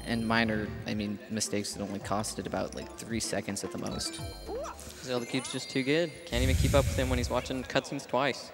And minor, I mean, mistakes that only costed about like three seconds at the most. Zelda Cube's just too good. Can't even keep up with him when he's watching cutscenes twice.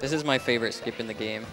This is my favorite skip in the game.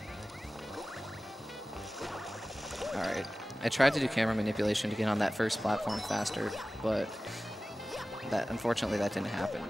All right. I tried to do camera manipulation to get on that first platform faster, but that unfortunately that didn't happen.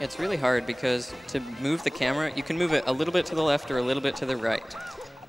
It's really hard because to move the camera, you can move it a little bit to the left or a little bit to the right.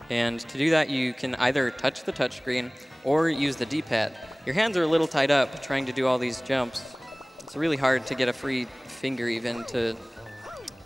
And to do that, you can either touch the touchscreen or use the D-pad. Your hands are a little tied up trying to do all these jumps. It's really hard to get a free finger even to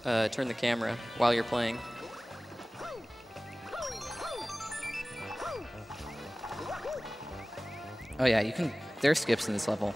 uh, turn the camera while you're playing. Oh yeah, you can. There are skips in this level.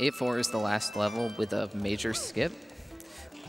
Eight four is the last level with a major skip.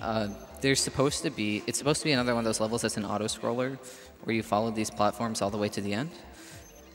Uh, there's supposed to be. It's supposed to be another one of those levels that's an auto scroller, where you follow these platforms all the way to the end,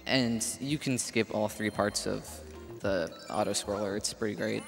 and you can skip all three parts of the auto scroller. It's pretty great.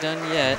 Done yet.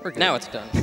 We're good. Now it's done.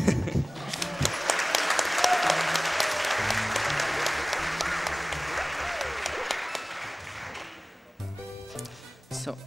So,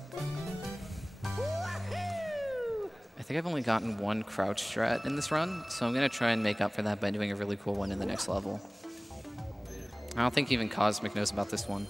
I think I've only gotten one crouch strat in this run, so I'm going to try and make up for that by doing a really cool one in the next level. I don't think even Cosmic knows about this one.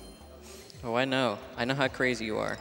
oh, I know. I know how crazy you are.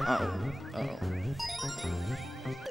Uh-oh. Uh-oh.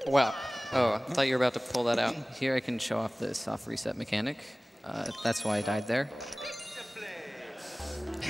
Wow. Oh, I thought you were about to pull that out. Here I can show off the soft reset mechanic. Uh, that's why I died there.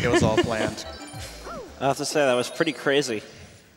It was all planned. I have to say, that was pretty crazy.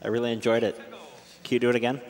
I really enjoyed it. Can you do it again?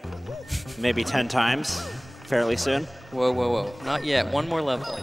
Maybe 10 times fairly soon? Whoa, whoa, whoa. Not yet. One more level.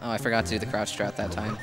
Oh, I forgot to do the crouch strat that time.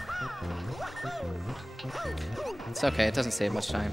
It's okay, it doesn't save much time.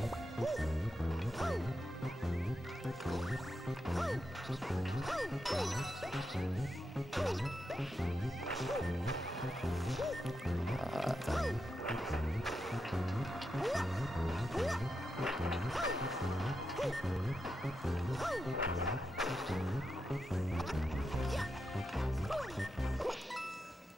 Oh,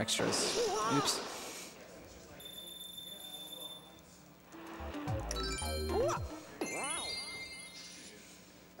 Extras. Oops.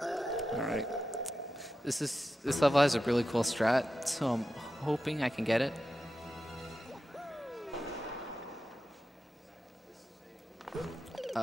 All right. This is this level has a really cool strat, so I'm hoping I can get it. Uh,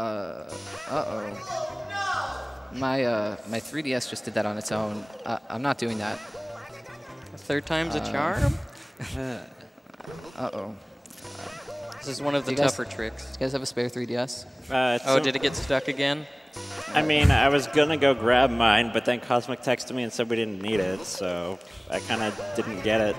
uh-oh. My uh, my 3DS just did that on its own. Uh, I'm not doing that. Third time's a charm? Uh-oh. This is one of the You guys- tougher tricks. You guys have a spare 3DS? Uh, Oh, a- did it get stuck again? I mean, I was gonna go grab mine, but then Cosmic texted me and said we didn't need it, so I kind of didn't get it.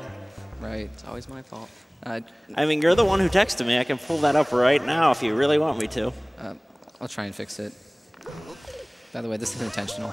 Right. It's always my fault. Uh, I mean, you're the one who texted me. I can pull that up right now if you really want me to. uh, I'll try and fix it. By the way, this is intentional.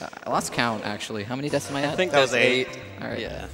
uh, I lost count, actually. How many deaths am I at? I think That was that's eight. All right. Yeah.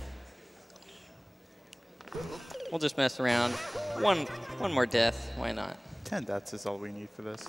We'll just mess around. One, one more death. Why not? 10 deaths is all we need for this.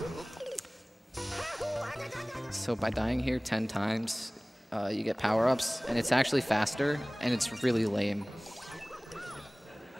So by dying here 10 times, uh, you get power-ups, and it's actually faster, and it's really lame.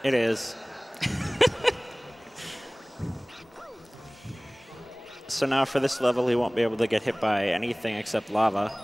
It is. so now for this level, he won't be able to get hit by anything except lava.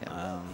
Yeah. Um,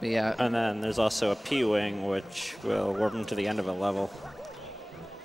But yeah, and then there's also a P-Wing, which will warp them to the end of a level.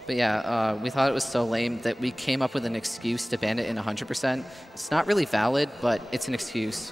but yeah, uh, we thought it was so lame that we came up with an excuse to ban it in 100%. It's not really valid, but it's an excuse.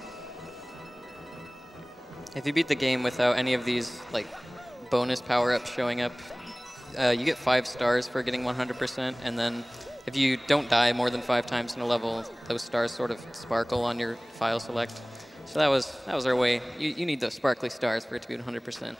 If you beat the game without any of these like bonus power-ups showing up, uh, you get five stars for getting 100%, and then if you don't die more than five times in a level, those stars sort of sparkle on your file select. So that was that was our way. You, you need those sparkly stars for it to be 100%.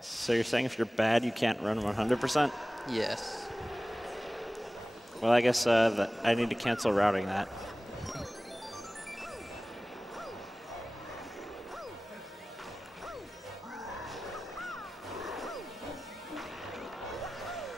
So you're saying if you're bad, you can't run 100%? Yes. Well, I guess uh, that I need to cancel routing that.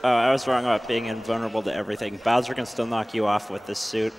Oh, I was wrong about being invulnerable to everything. Bowser can still knock you off with this suit.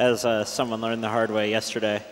As uh, someone learned the hard way yesterday.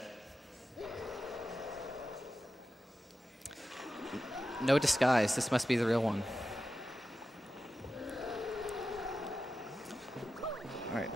No disguise. This must be the real one. All right.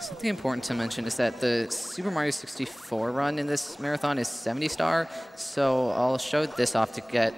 Something important to mention is that the Super Mario 64 run in this marathon is 70 star, so I'll show this off to get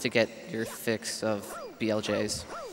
to get your fix of BLJs.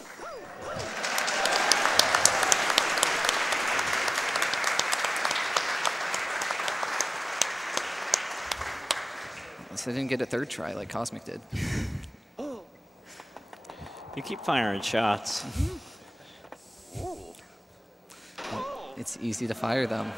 So I didn't get a third try like Cosmic did. You keep firing shots. It's easy to fire them,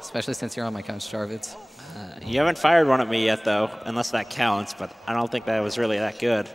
especially since you're on my couch, Jarvis. Uh, you haven't fired one at me yet, though, unless that counts, but I don't think that was really that good.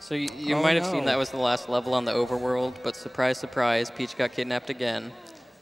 So you, you Oh, might have no. seen that was the last level on the overworld, but surprise, surprise, Peach got kidnapped again.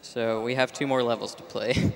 So we have two more levels to play.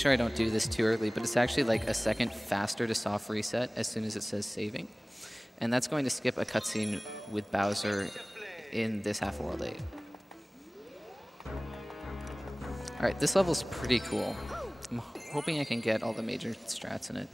sure I don't do this too early, but it's actually like a second faster to soft reset as soon as it says saving. And that's going to skip a cutscene with Bowser in this half world 8. All right, this level's pretty cool. I'm hoping I can get all the major strats in it.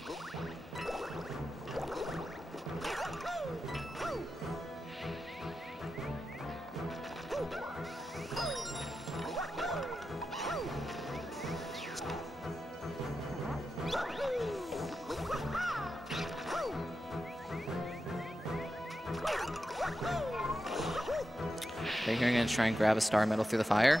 Here I'm gonna try and grab a star medal through the fire.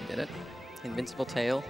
He Did it. Invincible tail.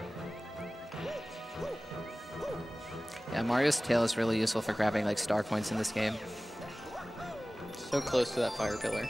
Yeah, Mario's tail is really useful for grabbing like star points in this game. So close to that fire pillar.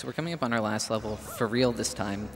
So we're coming up on our last level for real this time.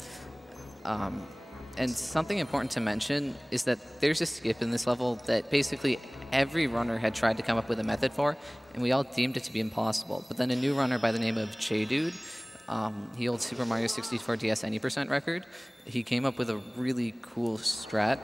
Um, and something important to mention is that there's a skip in this level that basically every runner had tried to come up with a method for, and we all deemed it to be impossible. But then a new runner by the name of Che Dude, um, he holds Super Mario 64 DS any percent record. He came up with a really cool strat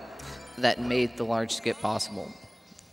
that made the large skip possible.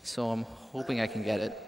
So I'm hoping I can get it.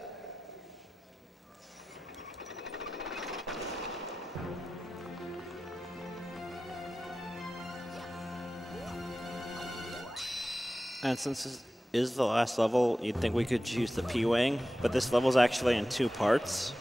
And since this is the last level, you'd think we could use the P-Wing, but this level's actually in two parts.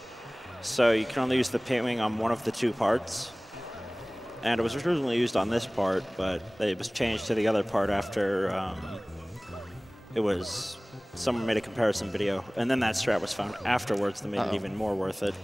So you can only use the P-Wing on one of the two parts. And it was originally used on this part, but it was changed to the other part after um, it was someone made a comparison video, and then that strat was found afterwards that made Uh-oh. it even more worth it.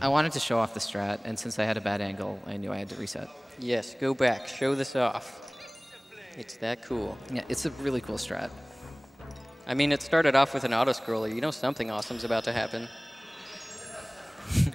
I wanted to show off the strat, and since I had a bad angle, I knew I had to reset. Yes, go back. Show this off. It's that cool. Yeah, it's a really cool strat. I mean, it started off with an auto-scroller. You know something awesome's about to happen.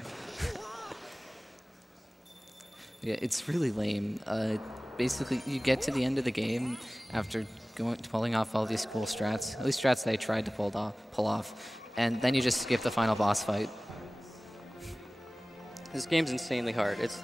Yeah, it's really lame. Uh, basically, you get to the end of the game after going pulling off all these cool strats, at least strats that I tried to pull off, pull off, and then you just skip the final boss fight. This game's insanely hard. It's,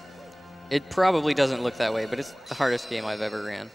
it probably doesn't look that way, but it's the hardest game I've ever ran.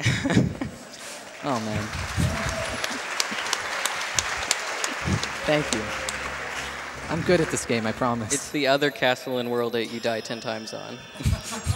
Oh man. Thank you. I'm good at this game, I promise. It's the other castle in World 8 you die 10 times on.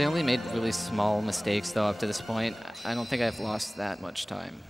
I only made really small mistakes though up to this point, I don't think I've lost that much time.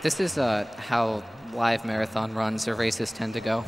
This is uh, how live marathon runs or races tend to go.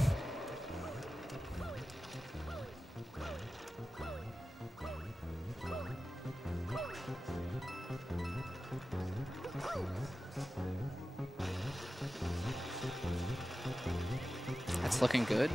That's looking good,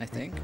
I think.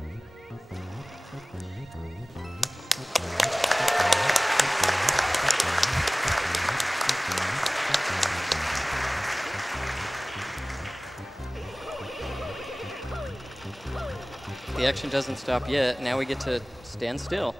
the action doesn't stop yet. Now we get to stand still.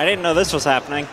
I didn't know this was happening.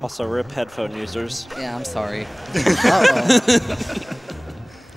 Also, rip headphone users. Yeah, I'm sorry. Uh-oh.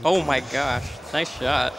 Oh my gosh, nice shot.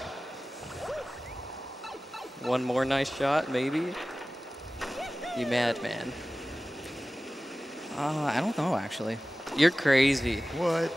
One more nice shot, maybe? You madman. Uh, I don't know, actually. You're crazy. What?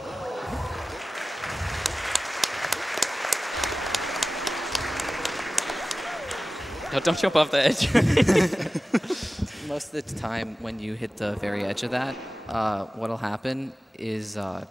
No, don't jump off the edge. Most of the time, when you hit the very edge of that, uh, what'll happen is uh,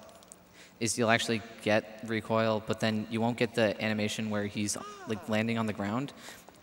is you'll actually get recoil, but then you won't get the animation where he's like landing on the ground.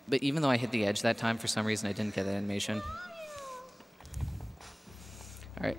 But even though I hit the edge that time, for some reason I didn't get that animation. All right.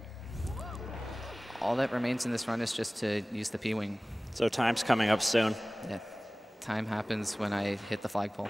All that remains in this run is just to use the P-wing. So time's coming up soon. Yeah. Time happens when I hit the flagpole.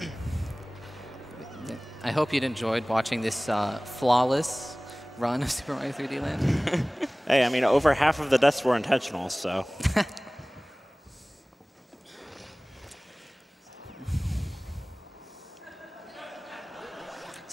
I hope you'd enjoyed watching this uh, flawless run of Super Mario 3D Land. Hey, I mean, over half of the deaths were intentional, so.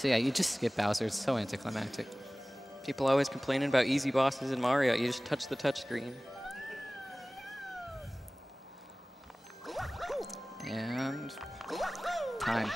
so yeah, you just skip Bowser. It's so anticlimactic. People always complaining about easy bosses in Mario. You just touch the touchscreen. And time.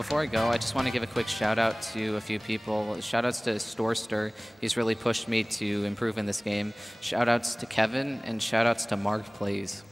Before I go, I just want to give a quick shout out to a few people. Shout outs to Storster. He's really pushed me to improve in this game. Shout outs to Kevin and shout outs to Mark Plays.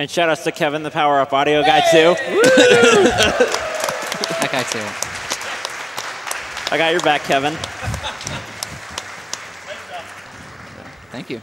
And shout outs to Kevin, the Power Up Audio guy, too. That guy too. I got your back, Kevin. Thank you.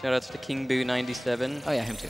Shoutouts to King Boo 97. Oh yeah, him too.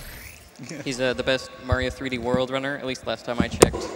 He's uh, the best Mario 3D World runner, at least last time I checked.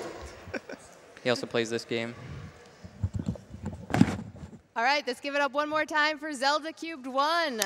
He also plays this game. All right, let's give it up one more time for Zelda Cubed 1.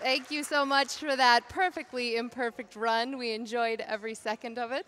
Thank you so much for that perfectly imperfect run. We enjoyed every second of it.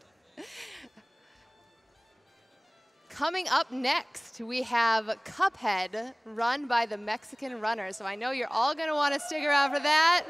Coming up next, we have Cuphead, run by the Mexican runner. So I know you're all going to want to stick around for that.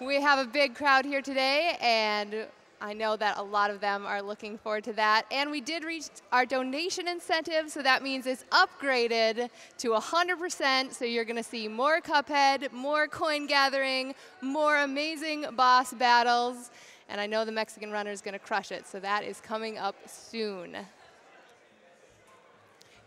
We have a big crowd here today, and I know that a lot of them are looking forward to that. And we did reach our donation incentive, so that means it's upgraded to 100%. So you're going to see more Cuphead, more coin gathering, more amazing boss battles. And I know the Mexican runner is going to crush it, so that is coming up soon.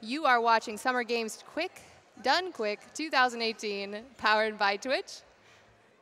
You are watching Summer Games Quick, Done Quick 2018, powered by Twitch.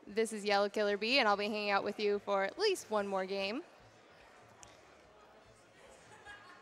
This is Yellow Killer Bee, and I'll be hanging out with you for at least one more game.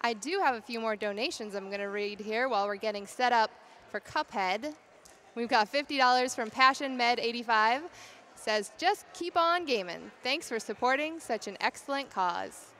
I do have a few more donations I'm going to read here while we're getting set up for Cuphead. We've got $50 from Passion Med 85. Says, just keep on gaming. Thanks for supporting such an excellent cause.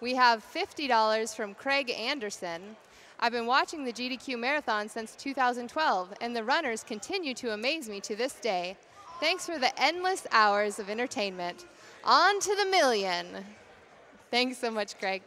We have $50 from Craig Anderson. I've been watching the GDQ Marathon since 2012, and the runners continue to amaze me to this day. Thanks for the endless hours of entertainment. On to the million. Thanks so much, Craig.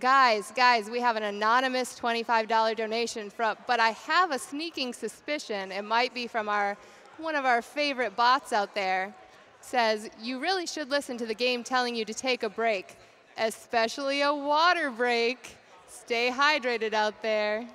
Guys, guys, we have an anonymous $25 donation from, but I have a sneaking suspicion it might be from our one of our favorite bots out there. Says, you really should listen to the game telling you to take a break, especially a water break. Stay hydrated out there.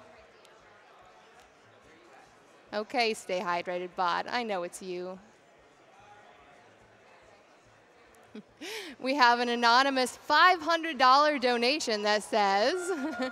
Okay, stay hydrated, bot. I know it's you. We have an anonymous $500 donation that says,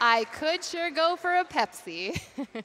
I could sure go for a Pepsi.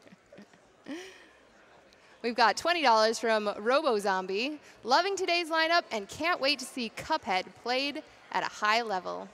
We've got $20 from Robo Zombie, loving today's lineup and can't wait to see Cuphead played at a high level.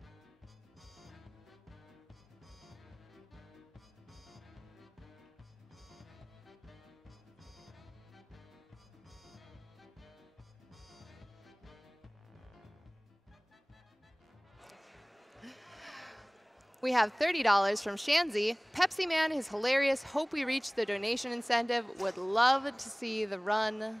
We have $30 from Shanzi. Pepsi Man is hilarious. Hope we reach the donation incentive. Would love to see the run.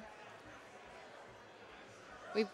We've,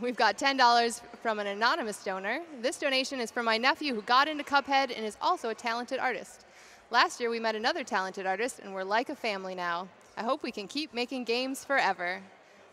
we've got $10 from an anonymous donor. This donation is from my nephew who got into Cuphead and is also a talented artist. Last year we met another talented artist and we're like a family now. I hope we can keep making games forever.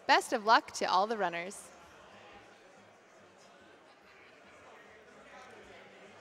Best of luck to all the runners.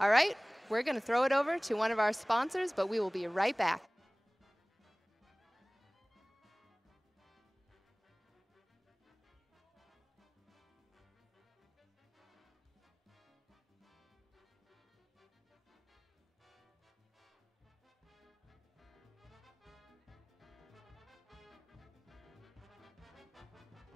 All right, we're going to throw it over to one of our sponsors, but we will be right back.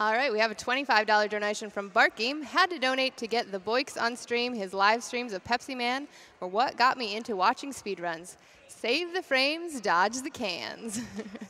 All right, we have a $25 donation from Bartgame. Had to donate to get the Boix on stream, his live streams of Pepsi Man, or what got me into watching speedruns. Save the frames, dodge the cans.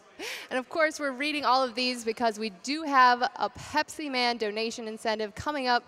and of course, we're reading all of these because we do have a Pepsi Man donation incentive coming up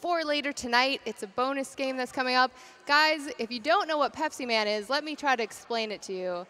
for later tonight. It's a bonus game that's coming up. Guys, if you don't know what Pepsi Man is, let me try to explain it to you.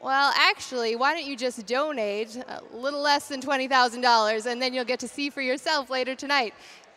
Well, actually, why don't you just donate a little less than $20,000 and then you'll get to see for yourself later tonight.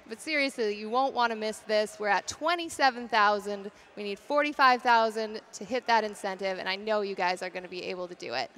But seriously, you won't want to miss this. We're at 27,000. We need 45,000 to hit that incentive, and I know you guys are going to be able to do it.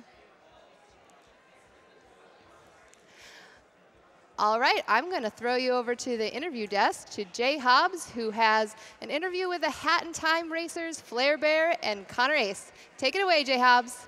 All right, I'm going to throw you over to the interview desk to Jay Hobbs, who has an interview with the Hat in Time racers, Flair Bear and Connor Ace. Take it away, Jay Hobbs.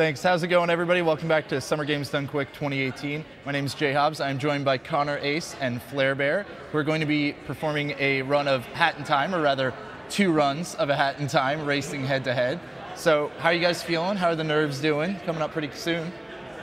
Thanks. How's it going, everybody? Welcome back to Summer Games Done Quick 2018. My name is Jay Hobbs. I'm joined by Connor Ace and Flair Bear, We're going to be performing a run of Hat in Time, or rather, two runs of a Hat in Time, racing head to head. So, how are you guys feeling? How are the nerves doing? Coming up pretty soon.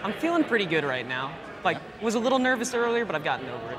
I'm feeling pretty good right now. Like, was a little nervous earlier, but I've gotten over it.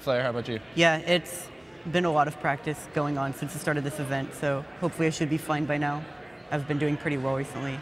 Flair, how about you? Yeah, it's been a lot of practice going on since the start of this event, so hopefully I should be fine by now. I've been doing pretty well recently.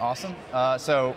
Awesome. Uh, so,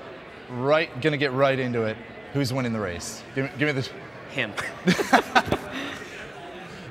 right, gonna get right into it. Who's winning the race? Give me, give me the Him.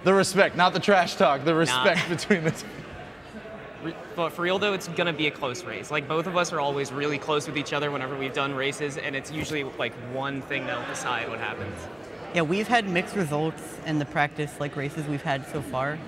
the respect, not the trash talk. The respect between the. Two. But for real though, it's gonna be a close race. Like both of us are always really close with each other whenever we've done races, and it's usually like one thing that'll decide what happens. Yeah, we've had mixed results in the practice like races we've had so far.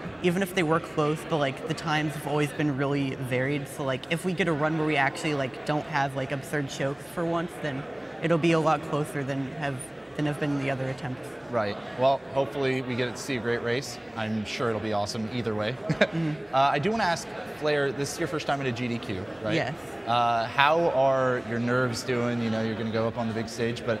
Even if they were close, but like the times have always been really varied. So like if we get a run where we actually like don't have like absurd chokes for once, then it'll be a lot closer than have than have been the other attempts. Right. Well, hopefully we get to see a great race. I'm sure it'll be awesome either way. uh, I do want to ask Flair, this is your first time at a GDQ, right? Yes. Uh, how are your nerves doing? You know, you're going to go up on the big stage, but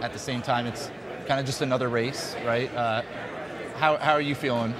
at the same time, it's kind of just another race, right? Uh, how, how are you feeling?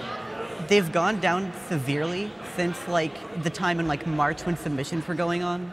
They've gone down severely since like the time in like March when submissions were going on.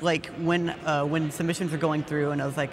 Like when uh, when submissions were going through, and I was like,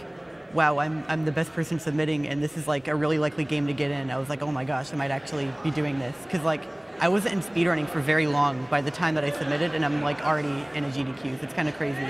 "Wow, I'm I'm the best person submitting, and this is like a really likely game to get in." I was like, "Oh my gosh, I might actually be doing this," because like I wasn't in speedrunning for very long by the time that I submitted, and I'm like already in a GDQ. So it's kind of crazy,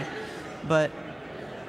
but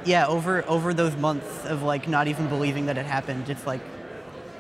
yeah, over over those months of like not even believing that it happened, it's like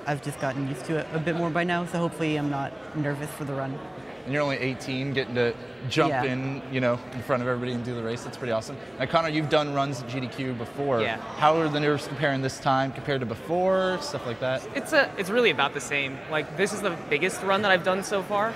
I've just gotten used to it a bit more by now. So hopefully, I'm not nervous for the run. And you're only 18, getting to jump Yeah. in, you know, in front of everybody and do the race. That's pretty awesome. Now, Connor, you've done runs at GDQ before. Yeah. How are the nerves comparing this time compared to before? Stuff like that. It's a, it's really about the same. Like this is the biggest run that I've done so far,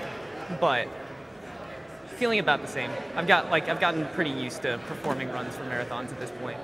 but feeling about the same. I've got like I've gotten pretty used to performing runs for marathons at this point.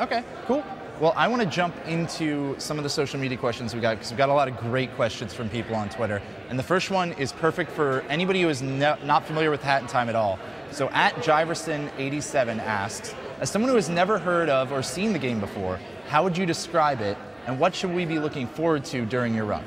Okay, cool. Well, I want to jump into some of the social media questions we got because we've got a lot of great questions from people on Twitter. And the first one is perfect for anybody who is no, not familiar with Hat in Time at all. So at Jiverson87 asks, as someone who has never heard of or seen the game before, how would you describe it, and what should we be looking forward to during your run?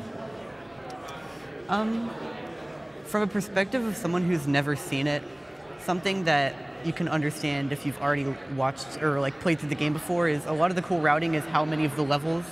Um, from a perspective of someone who's never seen it, something that you can understand if you've already watched or like played through the game before is a lot of the cool routing is how many of the levels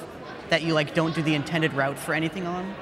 that you like don't do the intended routes for anything on.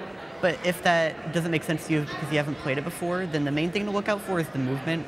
But if that doesn't make sense to you because you haven't played it before, then the main thing to look out for is the movement.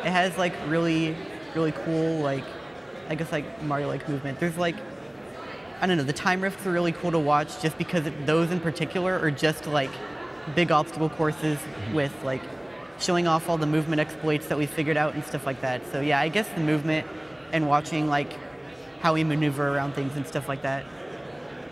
It has like really, really cool like, I guess like Mario like movement. There's like I don't know, the time rifts are really cool to watch just because those in particular are just like big obstacle courses mm-hmm. with like showing off all the movement exploits that we figured out and stuff like that. So yeah, I guess the movement and watching like how we maneuver around things and stuff like that.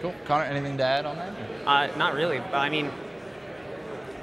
Cool. Connor, anything to add on that? Uh, not really, but I mean,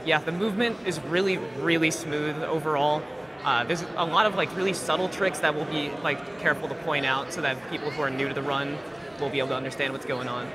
yeah, the movement is really, really smooth overall. Uh, there's a lot of like really subtle tricks that we'll be like careful to point out so that people who are new to the run will be able to understand what's going on.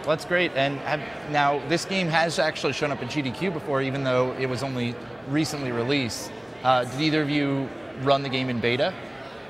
Well, that's great. And have, now this game has actually shown up in GDQ before, even though it was only recently released. Uh, did either of you run the game in beta?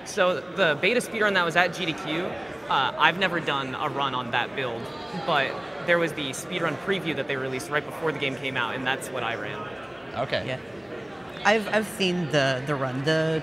So the beta speedrun that was at GDQ, uh, I've never done a run on that build, but there was the speedrun preview that they released right before the game came out, and that's what I ran. Okay. Yeah. I've, I've seen the, the run. The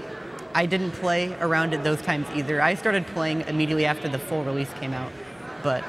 I didn't play around it those times either. I started playing immediately after the full release came out, but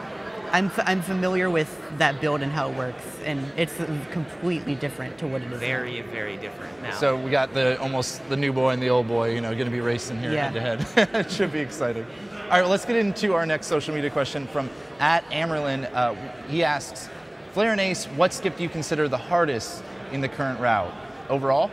I'm, f- I'm familiar with that build and how it works, and it's completely different to what it is. now. Very, very different now. So we got the almost the new boy and the old boy, you know, going to be racing here head to head. it should be exciting. All right, well, let's get into our next social media question from at Amerlin. Uh, he asks, Flair and Ace, what skip do you consider the hardest in the current route overall?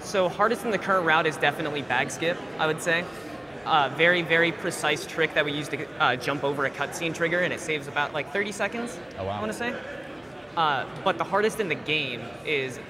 So hardest in the current route is definitely bag skip, I would say. Uh, very, very precise trick that we use to uh, jump over a cutscene trigger, and it saves about like 30 seconds. Oh, wow. I want to say. Uh, but the hardest in the game is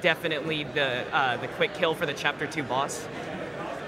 definitely the uh, the quick kill for the chapter two boss.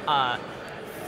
Uh,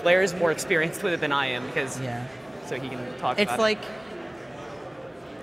Flair is more experienced with it than I am because Yeah. so he can talk It's about like,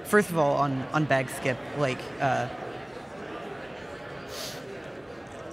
first of all, on, on bag skip, like, uh,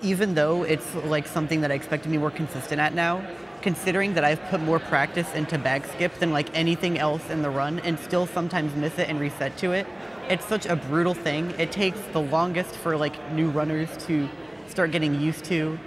even though it's like something that I expect to be more consistent at now, considering that I've put more practice into bag skip than like anything else in the run and still sometimes miss it and reset to it, it's such a brutal thing. It takes the longest for like new runners to start getting used to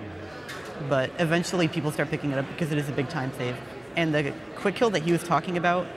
but eventually people start picking it up because it is a big time save. And the quick kill that he was talking about,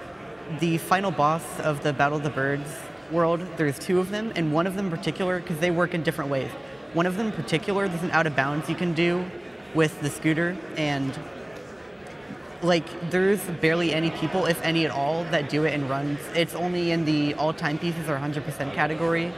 the final boss of the Battle of the Birds world, there's two of them, and one of them in particular, because they work in different ways. One of them in particular, there's an out of bounds you can do with the scooter, and like there's barely any people, if any at all, that do it in runs. It's only in the all timepieces or 100% category.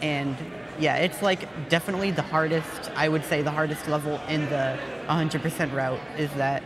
And yeah, it's like definitely the hardest, I would say the hardest level in the 100% route is that.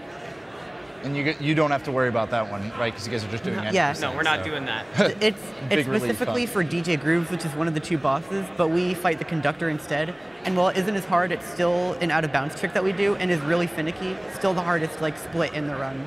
And you, get- you don't have to worry about that one, right? Because you guys are just doing it. Yeah. No, we're not so- doing that. It's, it's specifically huh? for DJ Grooves, which is one of the two bosses, but we fight the conductor instead. And while it isn't as hard, it's still an out of bounds trick that we do and is really finicky. Still the hardest like split in the run.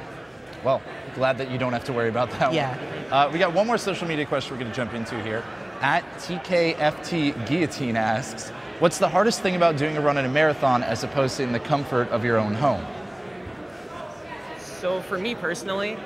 Well, glad that you don't have to worry about that Yeah. one. Uh, we got one more social media question we're going to jump into here. At TKFT Guillotine asks, what's the hardest thing about doing a run in a marathon as opposed to in the comfort of your own home? So for me personally,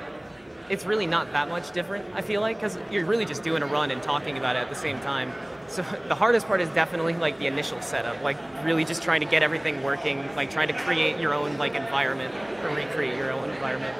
it's really not that much different. I feel like because you're really just doing a run and talking about it at the same time. So the hardest part is definitely like the initial setup, like really just trying to get everything working, like trying to create your own like environment or recreate your own environment,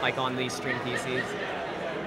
like on these stream PCs.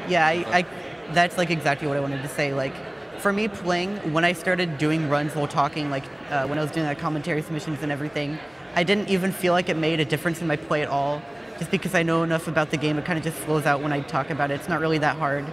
Yeah, I, I, that's like exactly what I wanted to say. Like, for me, playing when I started doing runs while talking, like uh, when I was doing like commentary submissions and everything, I didn't even feel like it made a difference in my play at all. Just because I know enough about the game, it kind of just flows out when I talk about it. It's not really that hard,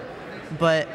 but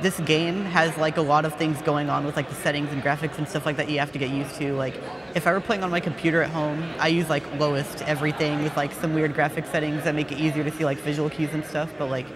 this game has like a lot of things going on with like the settings and graphics and stuff like that you have to get used to. Like if I were playing on my computer at home, I use like lowest everything with like some weird graphic settings that make it easier to see like visual cues and stuff. But like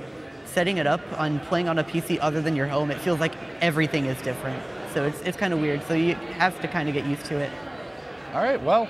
setting it up on playing on a PC other than your home, it feels like everything is different. So it's it's kind of weird. So you have to kind of get used to it. All right, well,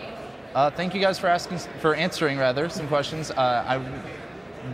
uh, thank you guys for asking, for answering rather, some questions. Uh, I'm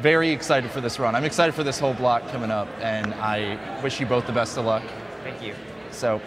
very excited for this run. I'm excited for this whole block coming up, and I wish you both the best of luck. Thank you. So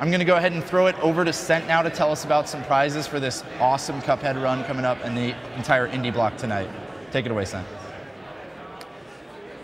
I'm going to go ahead and throw it over to Sent now to tell us about some prizes for this awesome Cuphead run coming up and the entire indie block tonight. Take it away, Sent.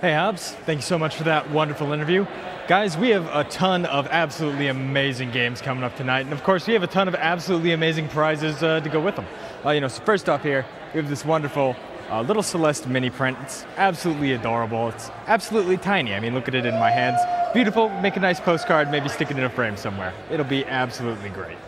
Hey Hobbs, thank you so much for that wonderful interview. Guys, we have a ton of absolutely amazing games coming up tonight, and of course, we have a ton of absolutely amazing prizes uh, to go with them. Uh, you know, so first off here, we have this wonderful uh, little Celeste mini print. It's absolutely adorable. It's absolutely tiny. I mean, look at it in my hands. Beautiful. Make a nice postcard. Maybe stick it in a frame somewhere. It'll be absolutely great.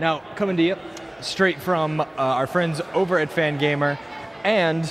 Now, coming to you straight from uh, our friends over at Fangamer and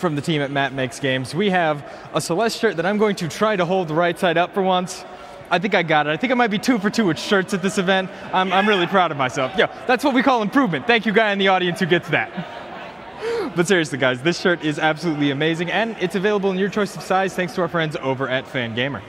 from the team at Matt Makes Games, we have a Celeste shirt that I'm going to try to hold the right side up for once. I think I got it. I think I might be two for two with shirts at this event. I'm, I'm really proud of myself. Yeah, that's what we call improvement. Thank you, guy in the audience who gets that. But seriously, guys, this shirt is absolutely amazing, and it's available in your choice of size thanks to our friends over at Fangamer.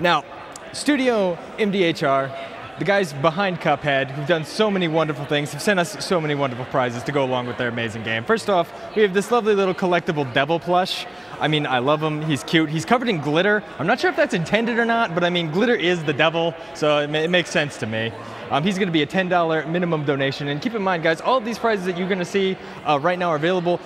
Now, Studio MDHR, the guys behind Cuphead, who've done so many wonderful things, have sent us so many wonderful prizes to go along with their amazing game. First off, we have this lovely little collectible devil plush. I mean, I love him. He's cute. He's covered in glitter. I'm not sure if that's intended or not, but I mean, glitter is the devil, so it, it makes sense to me. Um, he's going to be a $10 minimum donation. And keep in mind, guys, all of these prizes that you're going to see uh, right now are available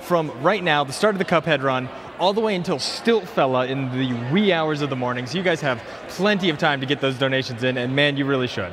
from right now, the start of the Cuphead run, all the way until Stiltfella in the wee hours of the morning. So you guys have plenty of time to get those donations in, and man, you really should.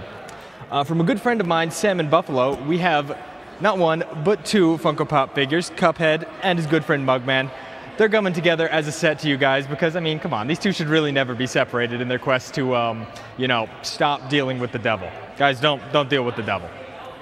Uh, from a good friend of mine, Sam in Buffalo, we have not one, but two Funko Pop figures, Cuphead and his good friend Mugman. They're coming together as a set to you guys because, I mean, come on, these two should really never be separated in their quest to, um, you know, stop dealing with the devil. Guys, don't, don't deal with the devil.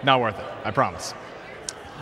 Not worth it, I promise.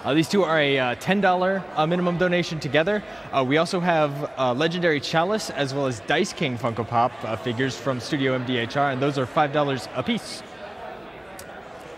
Uh, these two are a uh, $10 uh, minimum donation together. Uh, we also have uh, Legendary Chalice as well as Dice King Funko Pop figures from Studio MDHR, and those are $5 a piece.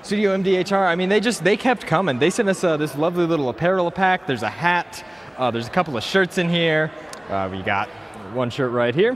Studio MDHR, I mean, they just, they kept coming. They sent us this lovely little apparel pack. There's a hat, there's a couple of shirts in here. We got one shirt right here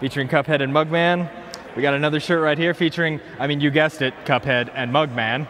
featuring Cuphead and Mugman. We got another shirt right here featuring, I mean, you guessed it, Cuphead and Mugman.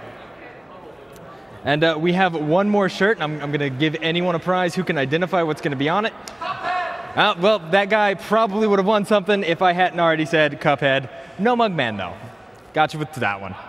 And uh, we have one more shirt. I'm, I'm going to give anyone a prize who can identify what's going to be on it. Uh, well, that guy probably would have won something if I hadn't already said Cuphead. No Mugman, though. Got you with that one.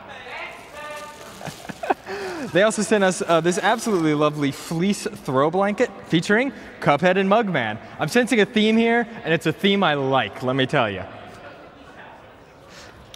They also sent us uh, this absolutely lovely fleece throw blanket featuring Cuphead and Mugman. I'm sensing a theme here, and it's a theme I like, let me tell you.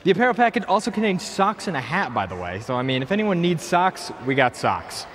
The apparel package also contains socks and a hat, by the way. So, I mean, if anyone needs socks, we got socks.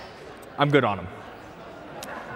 I'm good on them.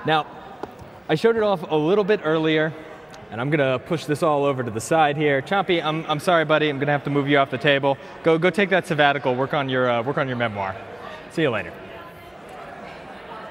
Now, I showed it off a little bit earlier, and I'm gonna push this all over to the side here. Chompy, I'm, I'm sorry, buddy. I'm gonna have to move you off the table. Go, go take that sabbatical. Work on your, uh, work on your memoir. See you later.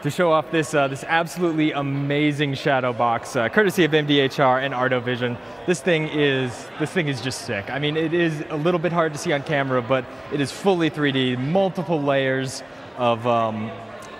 To show off this, uh, this absolutely amazing shadow box, uh, courtesy of MDHR and Artovision. This thing is, this thing is just sick. I mean, it is a little bit hard to see on camera, but it is fully 3D, multiple layers of, um,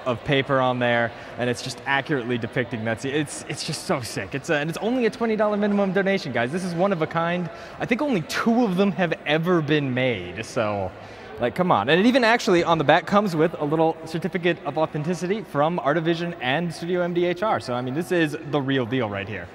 of paper on there, and it's just accurately depicting that. It's, it's just so sick. It's a, and it's only a $20 minimum donation, guys. This is one of a kind. I think only two of them have ever been made, so Like, come on. And it even actually on the back comes with a little certificate of authenticity from Artovision and Studio MDHR. So, I mean, this is the real deal right here.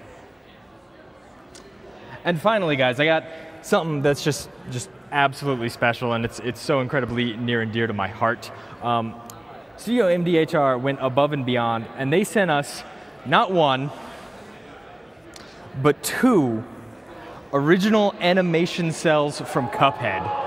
And finally, guys, I got something that's just, just absolutely special, and it's, it's so incredibly near and dear to my heart. Um, Studio MDHR went above and beyond, and they sent us not one, but two original animation cels from Cuphead.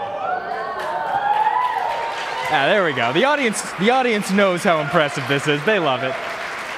Ah, there we go. The audience, the audience knows how impressive this is. They love it.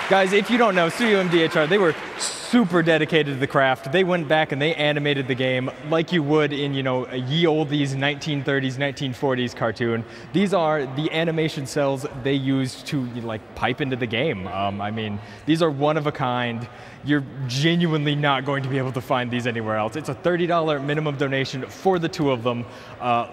Guys, if you don't know, Studio MDHR, they were super dedicated to the craft. They went back and they animated the game like you would in, you know, a ye oldies 1930s, 1940s cartoon. These are the animation cels they used to like pipe into the game. Um, I mean, these are one of a kind. You're genuinely not going to be able to find these anywhere else. It's a $30 minimum donation for the two of them. Uh,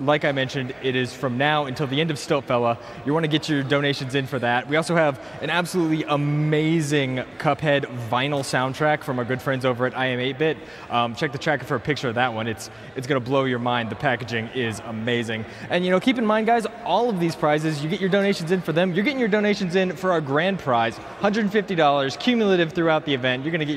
like I mentioned, it is from now until the end of Stiltfella. You want to get your donations in for that. We also have an absolutely amazing Cuphead vinyl soundtrack from our good friends over at iam8bit. Um, check the tracker for a picture of that one. It's it's going to blow your mind. The packaging is amazing. And you know, keep in mind, guys, all of these prizes, you get your donations in for them. You're getting your donations in for our grand prize, $150 cumulative throughout the event. You're going to get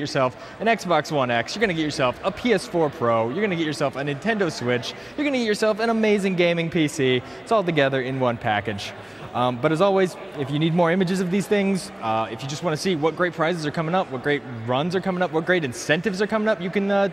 yourself an Xbox One X. You're going to get yourself a PS4 Pro. You're going to get yourself a Nintendo Switch. You're going to get yourself an amazing amazing gaming PC. It's all together in one package. Um, but as always, if you need more images of these things, uh, if you just want to see what great prizes are coming up, what great runs are coming up, what great incentives are coming up, you can uh,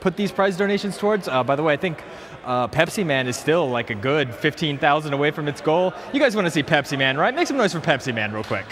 put these prize donations towards. Uh, by the way, I think uh, Pepsi Man is still like a good 15,000 away from its goal. You guys want to see Pepsi Man, right? Make some noise for Pepsi Man real quick.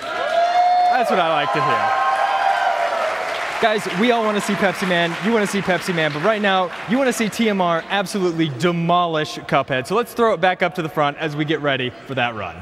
That's what I like to hear. Guys, we all want to see Pepsi Man. You want to see Pepsi Man, but right now, you want to see TMR absolutely demolish Cuphead. So let's throw it back up to the front as we get ready for that run.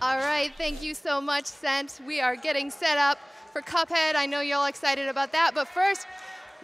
All right, thank you so much, Cent. We are getting set up for Cuphead. I know you're all excited about that, but first,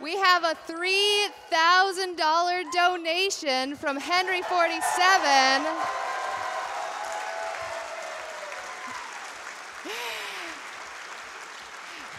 we have a $3,000 donation from Henry47.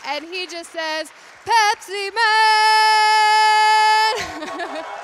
And he just says, Pepsi Man!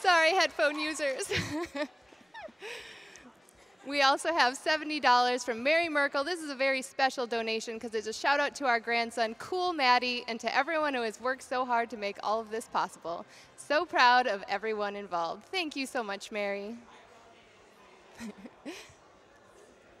Sorry, headphone users. we also have $70 from Mary Merkel. This is a very special donation because it's a shout out to our grandson, Cool Maddie, and to everyone who has worked so hard to make all of this possible. So proud of everyone involved. Thank you so much, Mary.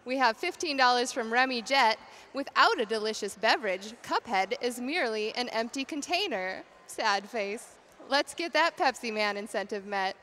We have $15 from Remy Jet. Without a delicious beverage, Cuphead is merely an empty container. Sad face. Let's get that Pepsi Man incentive met.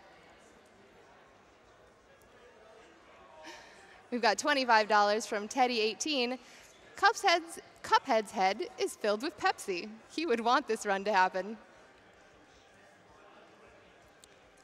We've got $25 from Teddy18. Cuphead's, Cuphead's head is filled with Pepsi. He would want this run to happen.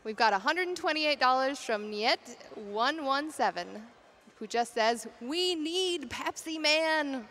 We've got $128 from Niet117 who just says, We need Pepsi Man.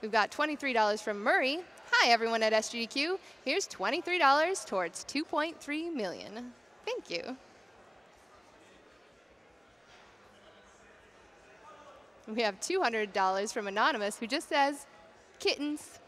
We've got $23 from Murray. Hi, everyone at SGDQ. Here's $23 towards 2.3 million. Thank you. We have $200 from Anonymous, who just says, kittens.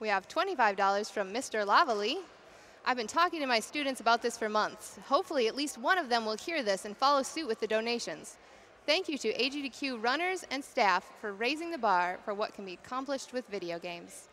We have $25 from Mr. Lavally. I've been talking to my students about this for months. Hopefully, at least one of them will hear this and follow suit with the donations. Thank you to AGDQ runners and staff for raising the bar for what can be accomplished with video games.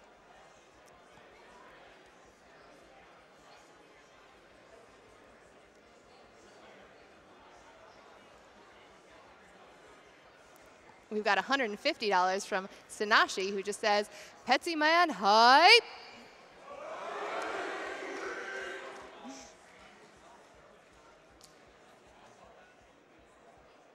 We've got $150 from Sinashi, who just says, Petsy Man, hype!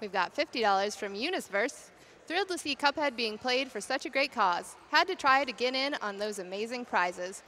We've got $50 from Unisverse. Thrilled to see Cuphead being played for such a great cause. Had to try to get in on those amazing prizes.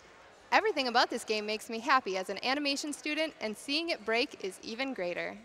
Everything about this game makes me happy as an animation student, and seeing it break is even greater.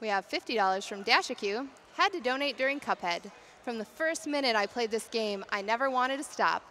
We have $50 from DashAQ. Had to donate during Cuphead. From the first minute I played this game, I never wanted to stop.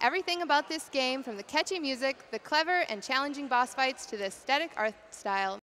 Everything about this game, from the catchy music, the clever and challenging boss fights, to the aesthetic art style,